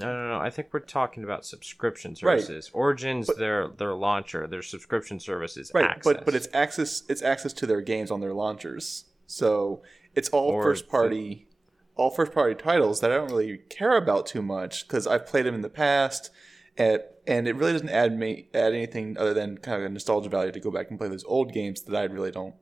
No, no, no. I think we're talking about subscription Right. services. Origins, But- their their launcher, their subscription services. Right, access. but but it's access it's access to their games on their launchers. So it's all Or first the- party all first party titles that I don't really care about too much because I've played them in the past and and it really doesn't add me add anything other than kind of a nostalgia value to go back and play those old games that I really don't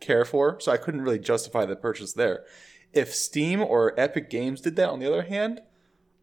care for. So I couldn't really justify the purchase there. If Steam or Epic Games did that, on the other hand,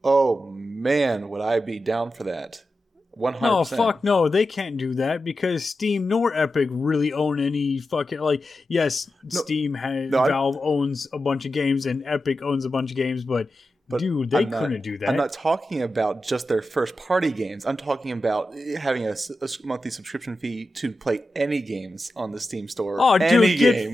oh man, would I be down for that? One hundred. No, fuck no, they can't do that because Steam nor Epic really own any fucking like. Yes, No, Steam has no, I- Valve owns a bunch of games and Epic owns a bunch of games, but, But dude, they I'm not- couldn't do that. I'm not talking about just their first party games. I'm talking about having a monthly subscription fee to play any games on the Steam store. Oh, dude, get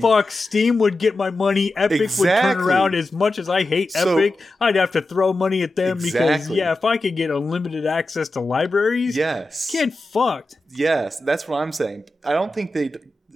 fucked. Steam would get my money. Epic would turn around as much as I hate So- Epic. I'd have to throw money at them because, yeah, if I could get unlimited access to libraries, Yes. get fucked. Yes, that's what I'm saying. I don't think they,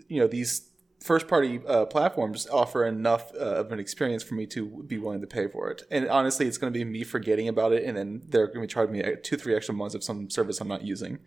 you know, these first party uh, platforms offer enough uh, of an experience for me to be willing to pay for it. And honestly, it's going to be me forgetting about it, and then they're going to be charging me uh, two, three extra months of some service I'm not using.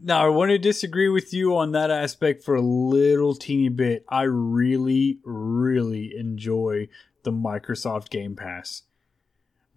Now, I want to disagree with you on that aspect for a little teeny bit. I really, really enjoy the Microsoft Game Pass.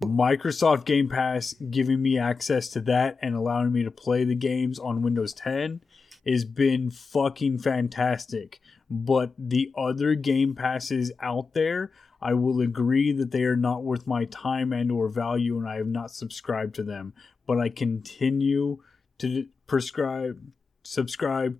Microsoft Game Pass giving me access to that and allowing me to play the games on Windows 10 has been fucking fantastic. But the other Game Passes out there, I will agree that they are not worth my time and or value and I have not subscribed to them. But I continue to prescribe subscribe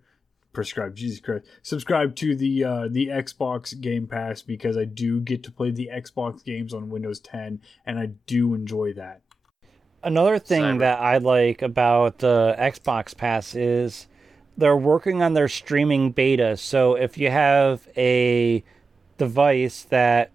prescribe jesus christ subscribe to the uh the xbox game pass because i do get to play the xbox games on windows 10 and i do enjoy that Another thing Zyber. that I like about the Xbox Pass is they're working on their streaming beta. So if you have a device that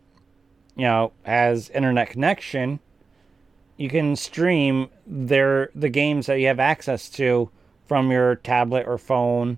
you know has internet connection, you can stream their the games that you have access to from your tablet or phone.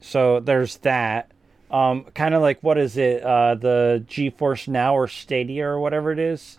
So there's that. Um, kind of like what is it? Uh, the GeForce Now or Stadia or whatever it is.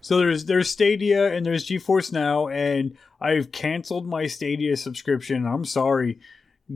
So there's there's stadia and there's geforce now and i've canceled my stadia subscription. I'm sorry.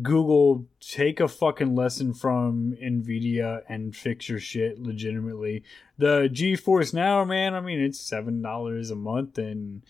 Google take a fucking lesson from nvidia and fix your shit legitimately. The geforce now man i mean it's seven dollars a month and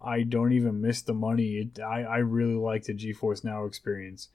i don't even miss the money. It, I, I really like the geforce now experience.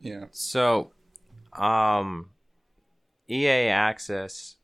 Yeah. So, um, EA Access,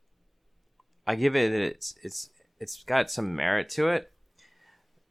I give it it's it's it's got some merit to it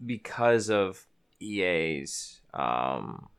because of EA's um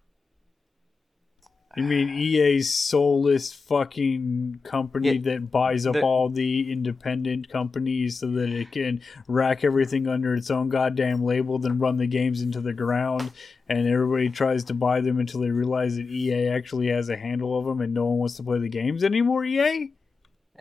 You mean EA's soulless fucking company Yeah, that buys up all the independent companies so that it can rack everything under its own goddamn label, then run the games into the ground, and everybody tries to buy them until they realize that EA actually has a handle of them and no one wants to play the games anymore, EA?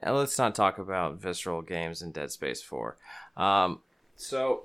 And let's not talk about visceral games and Dead Space Four. Um, so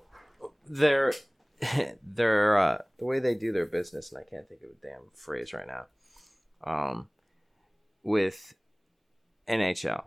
they're they're uh, the way they do their business, and I can't think of a damn phrase right now. Um, with NHL,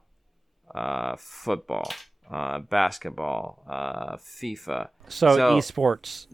uh, football, uh, basketball, uh, FIFA, So, So- esports.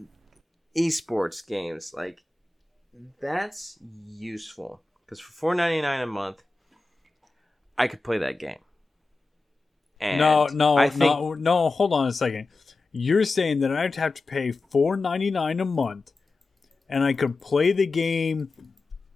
esports games, like that's useful because for four ninety nine a month, I could play that game. And no, no, I think no, no. Hold on a second. You're saying that I'd have to pay four ninety nine a month, and I could play the game,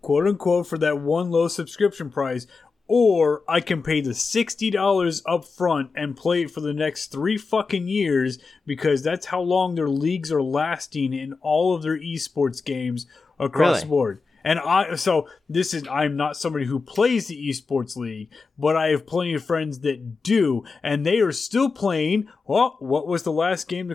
quote unquote, for that one low subscription price, or I can pay the sixty dollars up front and play it for the next three fucking years because that's how long their leagues are lasting in all of their esports games across Really? the board. And I so this is I'm not somebody who plays the esports league, but I have plenty of friends that do, and they are still playing. Well, what was the last game to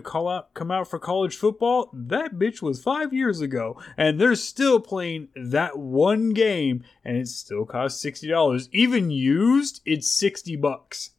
call out come out for college football? That bitch was five years ago, and they're still playing that one game, and it still costs sixty dollars. Even used, it's sixty bucks.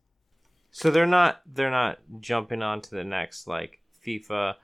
so they're not they're not jumping on to the next like FIFA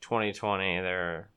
2020. They're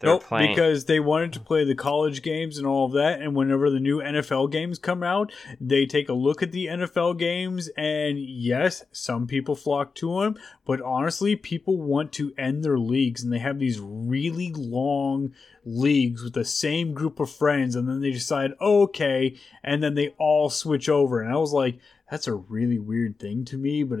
they're nope, because they wanted to play the college games and all of that. And whenever the new NFL games come out, they take a look at the NFL games. And yes, some people flock to them, but honestly, people want to end their leagues, and they have these really long leagues with the same group of friends, and then they decide, okay, and then they all switch over. And I was like, that's a really weird thing to me. But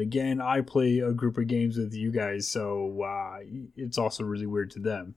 again, I play a group of games with you guys, so uh, it's also really weird to them.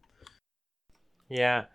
Yeah.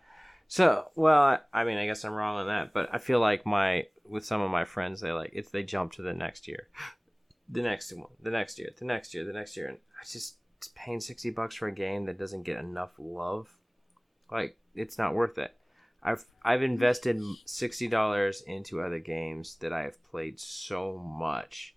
So, well, I, mean, I guess I'm wrong on that, but I feel like my with some of my friends, they like it's they jump to the next year, the next one, the next year, the next year, the next year, and I just paying sixty bucks for a game that doesn't get enough love. Like, it's not worth it. I've I've invested sixty dollars into other games that I have played so much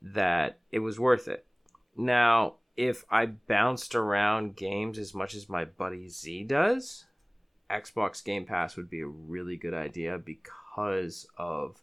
that it was worth it. Now, if I bounced around games as much as my buddy Z does, Xbox Game Pass would be a really good idea because of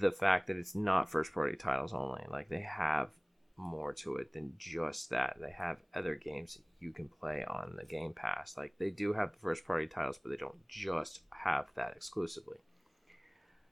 the fact that it's not first party titles only. Like they have more to it than just that. They have other games that you can play on the Game Pass. Like they do have the first party titles, but they don't just have that exclusively.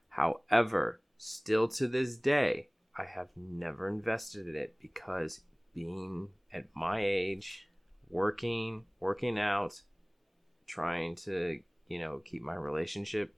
However, still to this day, I have never invested in it because being at my age, working, working out, trying to, you know, keep my relationship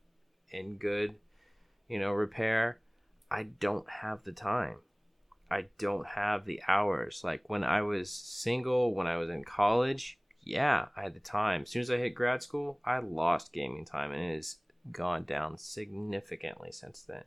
in good, you know, repair, I don't have the time. I don't have the hours. Like when I was single, when I was in college, yeah, I had the time. As soon as I hit grad school, I lost gaming time and it has gone down significantly since then.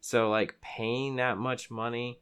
So like paying that much money,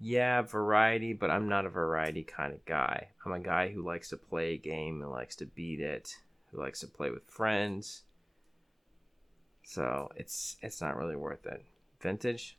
yeah, variety, but I'm not a variety kind of guy. I'm a guy who likes to play a game and likes to beat it, who likes to play with friends. So it's it's not really worth it. Vintage?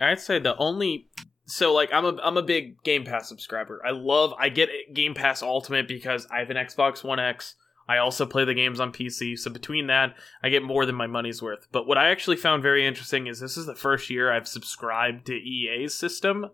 I'd say the only so like I'm a I'm a big Game Pass subscriber. I love I get Game Pass Ultimate because I have an Xbox One X. I also play the games on PC, so between that, I get more than my money's worth. But what I actually found very interesting is this is the first year I've subscribed to EA's system,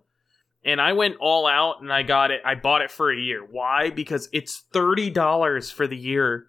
and I went all out and I got it. I bought it for a year. Why? Because it's thirty dollars for the year,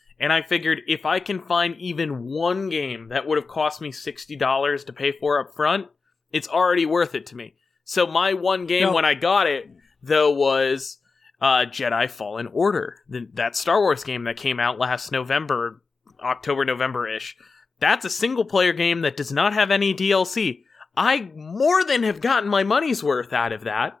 and I figured if I can find even one game that would have cost me sixty dollars to pay for up front, it's already worth it to me. So my one game No. when I got it though was uh, Jedi Fallen Order, the, that Star Wars game that came out last November, October November ish. That's a single player game that does not have any DLC. I more than have gotten my money's worth out of that.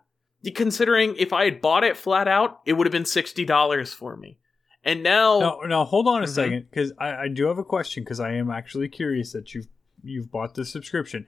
Considering if I had bought it flat out, it would have been sixty dollars for me. And now, Now, now hold on a Mhm. second, because I, I do have a question. Because I am actually curious that you've you've bought the subscription.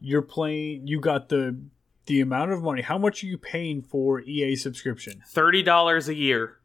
You're playing. You got the the amount of money. How much are you paying for EA subscription? thirty dollars a year.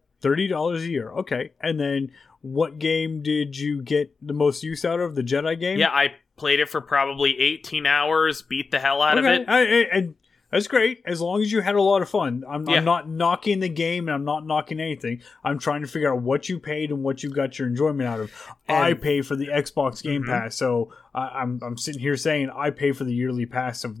Thirty dollars a year. Okay, and then what game did you get the most use out of? The Jedi game. Yeah, I played it for probably eighteen hours, beat the hell out okay. of it. I, I, and that's great as long as you had a lot of fun. I'm, Yeah. I'm not knocking the game and I'm not knocking anything. I'm trying to figure out what you paid and what you got your enjoyment out of. I pay for the Xbox Game Mhm. Pass, so I, I'm I'm sitting here saying I pay for the yearly pass of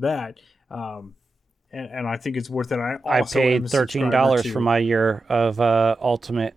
that. Um, and, and I think it's worth it. I, I also am paid thirteen dollars for my year of uh, Ultimate.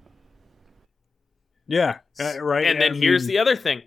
yeah, uh, right. And then I here's the other thing.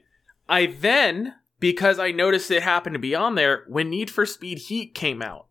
I then, because I noticed it happened to be on there, when Need for Speed Heat came out,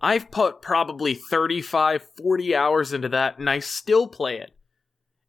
I've put probably 35, 40 hours into that, and I still play it.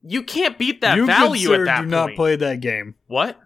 You can't beat that you, value at that do point. not play that game. what?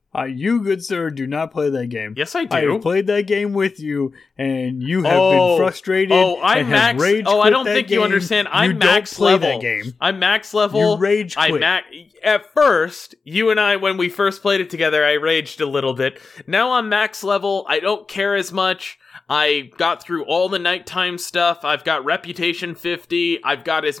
Uh, you, good sir, do not play that game. Yes, I I do. have played that game with you, and you have Oh, been frustrated. oh, have max- rage oh, I don't think you understand. I'm you max don't play level. That game. I'm max level. You rage Quit. I quit. ma- at first, you and I, when we first played it together, I raged a little bit. Now I'm max level. I don't care as much. I got through all the nighttime stuff. I've got reputation 50. I've got as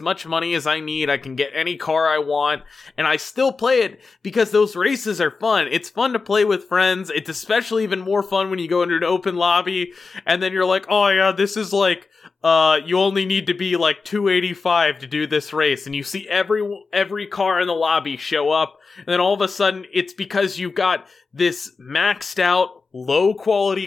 much money as I need. I can get any car I want. And I still play it because those races are fun. It's fun to play with friends. It's especially even more fun when you go into an open lobby and then you're like, oh yeah, this is like uh you only need to be like 285 to do this race and you see every every car in the lobby show up and then all of a sudden it's because you've got this maxed out low quality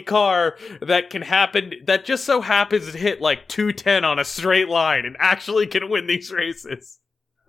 car that can happen that just so happens to hit like 210 on a straight line and actually can win these races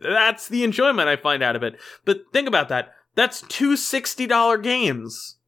That's the enjoyment I find out of it. But think about that. That's two $60 games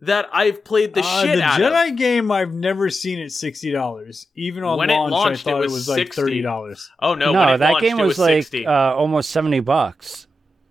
that I've played the Uh, shit the out Jedi of. The Jedi game I've never seen at sixty dollars. Even on When it launch, launched, I thought was it was like thirty dollars. Oh no, No, when it that launched, game it was, was like 60. uh, almost seventy bucks.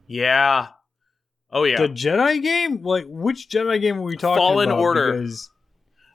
yeah. Oh yeah. The Jedi game, like which Jedi game are we talking Fallen about? Fallen Order. Because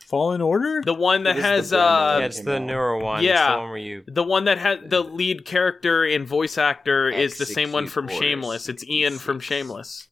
Fallen Order. the one that It is the has brand uh yeah, it's the newer one. Yeah. It's the one where you. the one that had the lead character and voice actor is the same one from. Shameless. It's Ian from Shameless.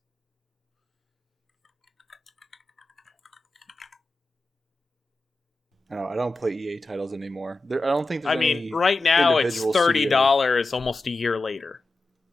I don't, I don't play EA titles anymore. There, I don't think. There's I mean, right now it's thirty dollars, almost a year later.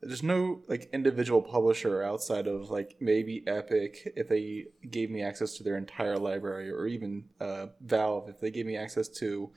There's no like individual publisher outside of like maybe Epic if they gave me access to their entire library, or even uh, Valve if they gave me access to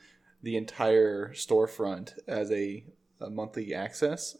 the entire storefront as a, a monthly access.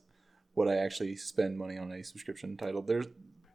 Would I actually spend money on a subscription title? There's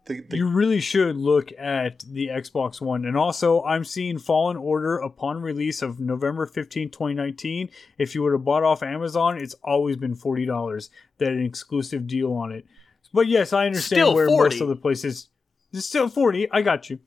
the, the, you really should look at the Xbox One. And also, I'm seeing Fallen Order upon release of November 15, 2019. If you would have bought off Amazon, it's always been $40. That an exclusive deal on it. But yes, I understand Still where 40. most of the places. It's still 40. I got you.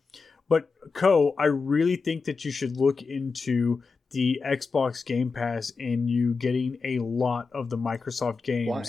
But KOH, I really think that you should look into the Xbox Game Pass and you getting a lot of the Microsoft games. why?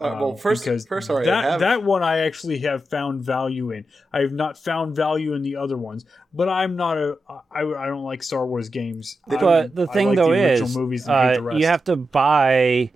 Uh, well, Um, first, because first, sorry, that that one I actually have found value in. I have not found value in the other ones, but I'm not a I, I don't like Star Wars games. They I- But the I thing like though the is, movies and hate the uh, rest. you have to buy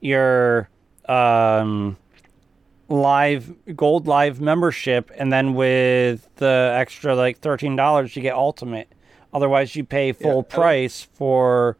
your um, live gold live membership, and then with the extra like thirteen dollars, you get ultimate. Otherwise, you pay full I don't- price for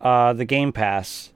uh, the Game Pass.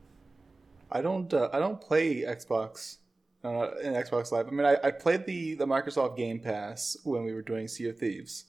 I don't. Uh, I don't play Xbox uh, in Xbox Live. I mean, I, I played the the Microsoft Game Pass when we were doing Sea of Thieves,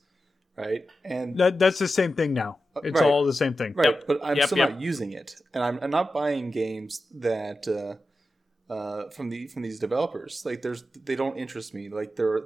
right? And that that's the same thing now. It's right. all the same thing. right, Yep. but I'm Yep, still yep. not using it, and I'm, I'm not buying games that uh, uh, from the from these developers. Like, there's they don't interest me. Like, they're.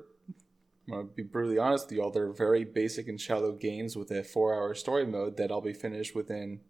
I'm gonna be brutally honest with y'all. They're very basic and shallow games with a four-hour story mode that I'll be finished within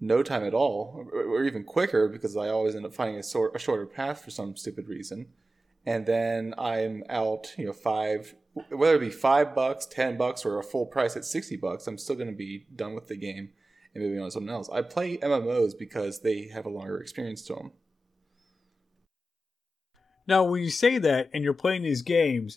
no time at all, or, or even quicker because I always end up finding a, sort, a shorter path for some stupid reason. And then I'm out, you know, five, whether it be five bucks, ten bucks, or a full price at sixty bucks. I'm still going to be done with the game and moving on to something else. I play MMOs because they have a longer experience to them. Now, when you say that and you're playing these games,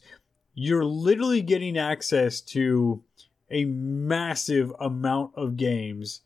you're literally getting access to a massive amount of games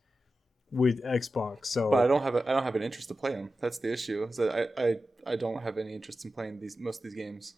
with Xbox. So But I don't have a, I don't have an interest to play them. That's the issue. Is that I, I, I don't have any interest in playing these most of these games,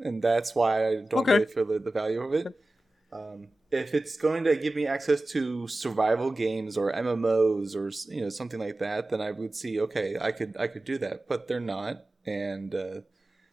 and that's why I don't Okay. really feel the, the value of it. Um, if it's going to give me access to survival games or MMOs or you know something like that, then I would see okay, I could I could do that. But they're not, and uh,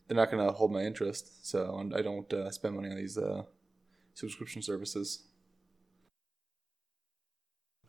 they're not going to hold my interest. So I don't uh, spend money on these uh, subscription services.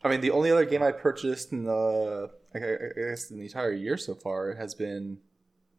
I mean, the only other game I purchased in the, I I guess, in the entire year so far has been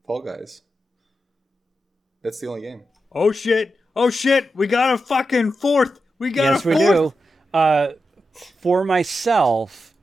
Fall Guys. That's the only game. oh shit, oh shit, we got a fucking fourth. We got yes, a we do. Uh, for myself,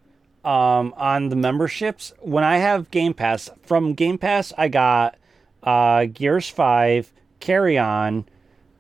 um, on the memberships, when I have Game Pass, from Game Pass, I got uh, Gears 5, Carrion,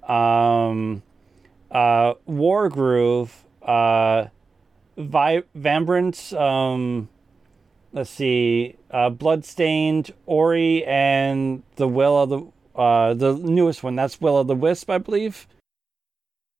um, uh, Wargroove, uh, Vi- Vambrace, um, let's see, uh, Bloodstained, Ori, and the Will of the, uh, the newest one. That's Will of the Wisp, I believe.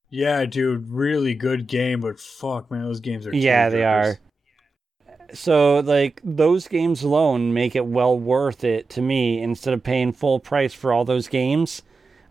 Yeah, dude, really good game, but fuck, man, those games are Yeah, they are. So like those games alone make it well worth it to me instead of paying full price for all those games.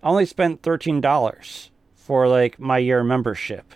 I only spent thirteen dollars for like my year membership.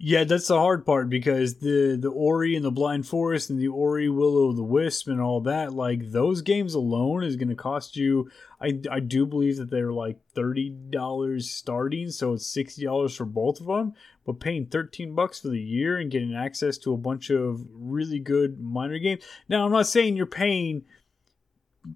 Yeah, that's the hard part because the the Ori and the Blind Forest and the Ori Willow the Wisp and all that, like those games alone is going to cost you. I I do believe that they're like thirty dollars starting, so it's sixty dollars for both of them. But paying thirteen bucks for the year and getting access to a bunch of really good minor games. Now, I'm not saying you're paying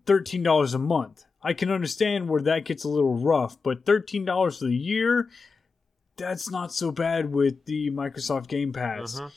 thirteen dollars a month. I can understand where that gets a little rough, but thirteen dollars for the year that's not so bad with the Microsoft Game Pass. Mhm.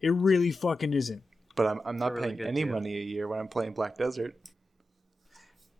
It really fucking isn't. But I'm, I'm not really paying any too. money a year when I'm playing Black Desert.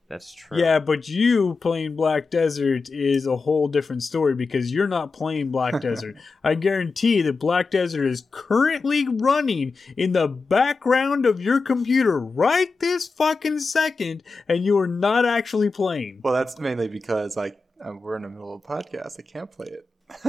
That's true. Yeah, but you playing Black Desert is a whole different story because you're not playing Black Desert. I guarantee that Black Desert is currently running in the background of your computer right this fucking second, and you are not actually playing. Well, that's mainly because like we're in the middle of a podcast. I can't play it.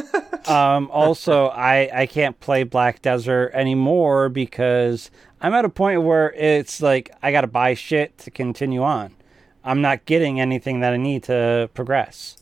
Um, also, I, I can't play Black Desert anymore because I'm at a point where it's like I gotta buy shit to continue on. I'm not getting anything that I need to progress,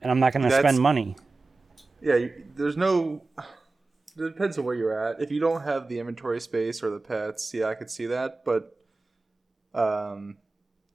and I'm not gonna spend money. Yeah, there's no. It depends on where you're at. If you don't have the inventory space or the pets, yeah, I could see that. But um,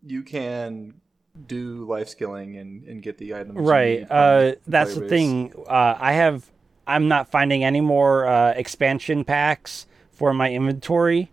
you can do life skilling and, and get the items. Right. Uh, that's the thing. Uh, I have. I'm not finding any more uh, expansion packs for my inventory,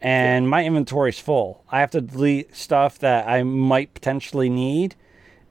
and my inventory is full. I have to delete stuff that I might potentially need,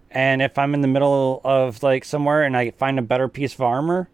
and if I'm in the middle of like somewhere and I find a better piece of armor,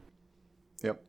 Yep.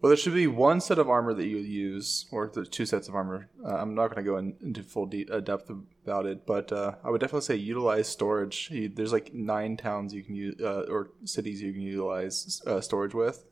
Well, there should be one set of armor that you use, or there's two sets of armor. Uh, I'm not going to go in, into full de- uh, depth about it, but uh, I would definitely say utilize storage. You, there's like nine towns you can use, uh, or cities you can utilize uh, storage with.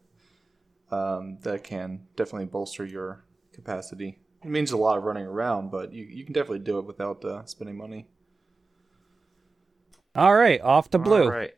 Um, that can definitely bolster your capacity. It means a lot of running around, but you, you can definitely do it without uh, spending money. all right, off to blue. All right.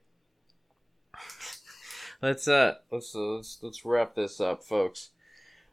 let's uh let's uh, let's let's wrap this up, folks.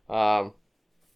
Um,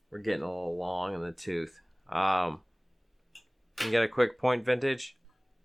we're getting a little long in the tooth. Um, you got a quick point, vintage?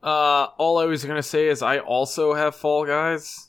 Uh, all I was gonna say is I also have Fall Guys,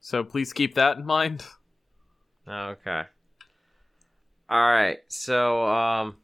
so please keep that in mind. Okay. All right. So, um,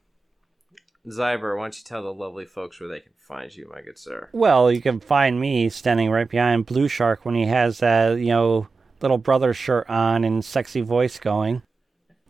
Zyber, why don't you tell the lovely folks where they can find you, my good sir? Well, you can find me standing right behind BlueShark when he has that, you know, little brother shirt on and sexy voice going.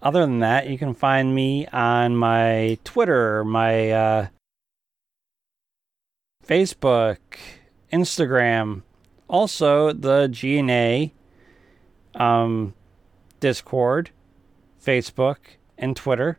Other than that, you can find me on my Twitter, my uh, Facebook, Instagram, also the GNA um, Discord, Facebook, and Twitter.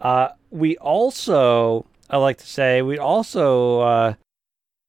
Uh, we also, I like to say, we also uh,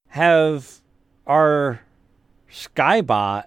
have our Skybot,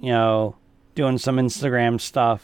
you know, doing some Instagram stuff.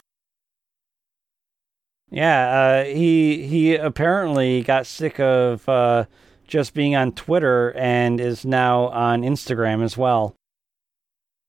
Yeah, uh, he he apparently got sick of uh, just being on Twitter and is now on Instagram as well,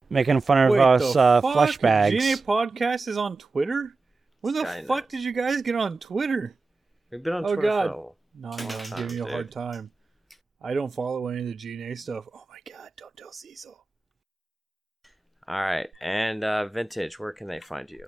making fun of Wait, us the uh, fuck? flush bags. GNA podcast is on Twitter. Where the Kinda. fuck did you guys get on Twitter? We've been on Oh, Twitter God. for a while. No, no, I'm time, giving you a hard time. I don't follow any of the GNA stuff. Oh my god, don't tell Cecil. All right. And uh, vintage, where can they find you?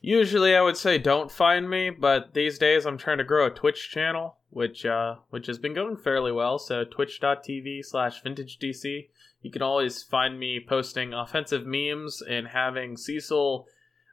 Usually I would say don't find me, but these days I'm trying to grow a Twitch channel, which uh which has been going fairly well. So twitch.tv slash vintage DC. You can always find me posting offensive memes and having Cecil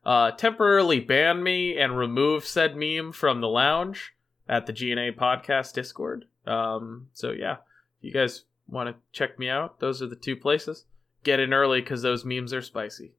uh temporarily ban me and remove said meme from the lounge at the GNA podcast Discord. Um so yeah, if you guys want to check me out, those are the two places. Get in early because those memes are spicy.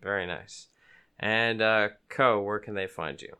Very nice. And uh, KOH, where can they find you?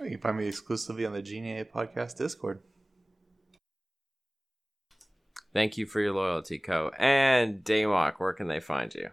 You can find me exclusively on the GNA Podcast Discord. Thank you for your loyalty, KOH. And Damok, where can they find you?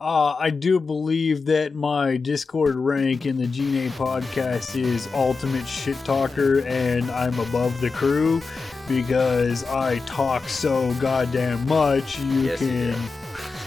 Uh, I do believe that my Discord rank in the GNA podcast is Ultimate Shit Talker, and I'm above the crew because I talk so goddamn much. You Yes, can, do.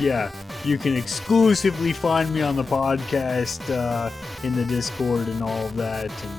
yeah, you can exclusively find me on the podcast, uh, in the Discord, and all of that. And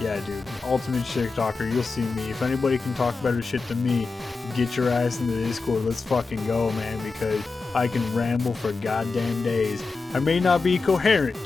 yeah, dude, Ultimate Shit Talker. You'll see me. If anybody can talk better shit than me, get your ass in the Discord. Let's fucking go, man, because I can ramble for goddamn days. I may not be coherent,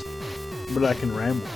but I can ramble.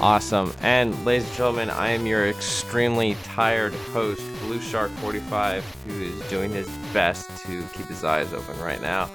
Awesome. And ladies and gentlemen, I am your extremely tired host, BlueShark 45, who is doing his best to keep his eyes open right now.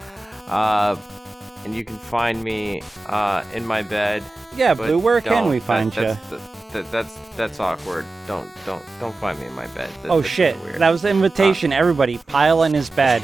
Uh, and you can find me uh, in my bed. Yeah, but Blue, where can we that- find you? that's, that- that- that's that's awkward. Don't don't don't find me in my bed. That- Oh shit! weird. That was the invitation. Everybody, pile in his bed.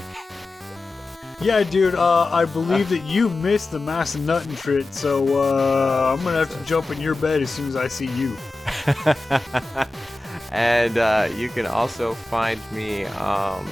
Yeah, dude, uh, I believe that you missed the Massa Nuttin' Trit, so uh, I'm gonna have to jump in your bed as soon as I see you. and uh, you can also find me um,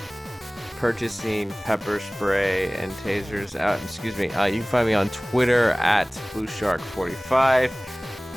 purchasing pepper spray and tasers out. Excuse me. Uh, you can find me on Twitter at BlueShark45.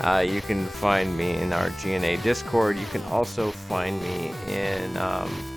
Uh, you can find me in our GNA Discord. You can also find me in um,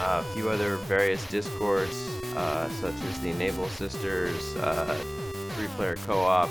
a few other various Discords, uh, such as the Enable Sisters, uh, Three Player Co op.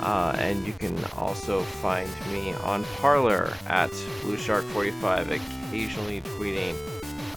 Uh, and you can also find me on Parler at BlueShark45, occasionally tweeting.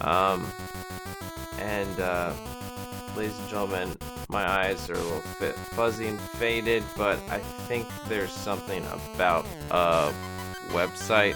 Um, and, uh, ladies and gentlemen, my eyes are a little bit fuzzy and faded, but I think there's something about a website.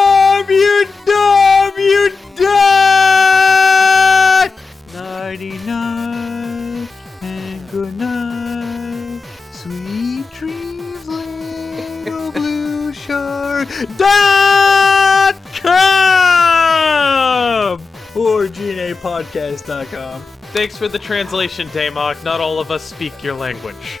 Nighty night and good night. Sweet dreams, little blue shark. Dot com or GNApodcast.com. Thanks for the translation, Damok. Not all of us speak your language.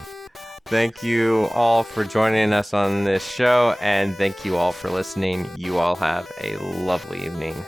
Thank you all for joining us on this show, and thank you all for listening. You all have a lovely evening.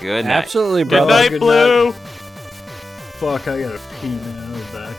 Good night. Absolutely, brother. Good night, good Blue. Fuck, I gotta pee, man. I was back.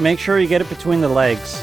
Make sure you get it between the legs.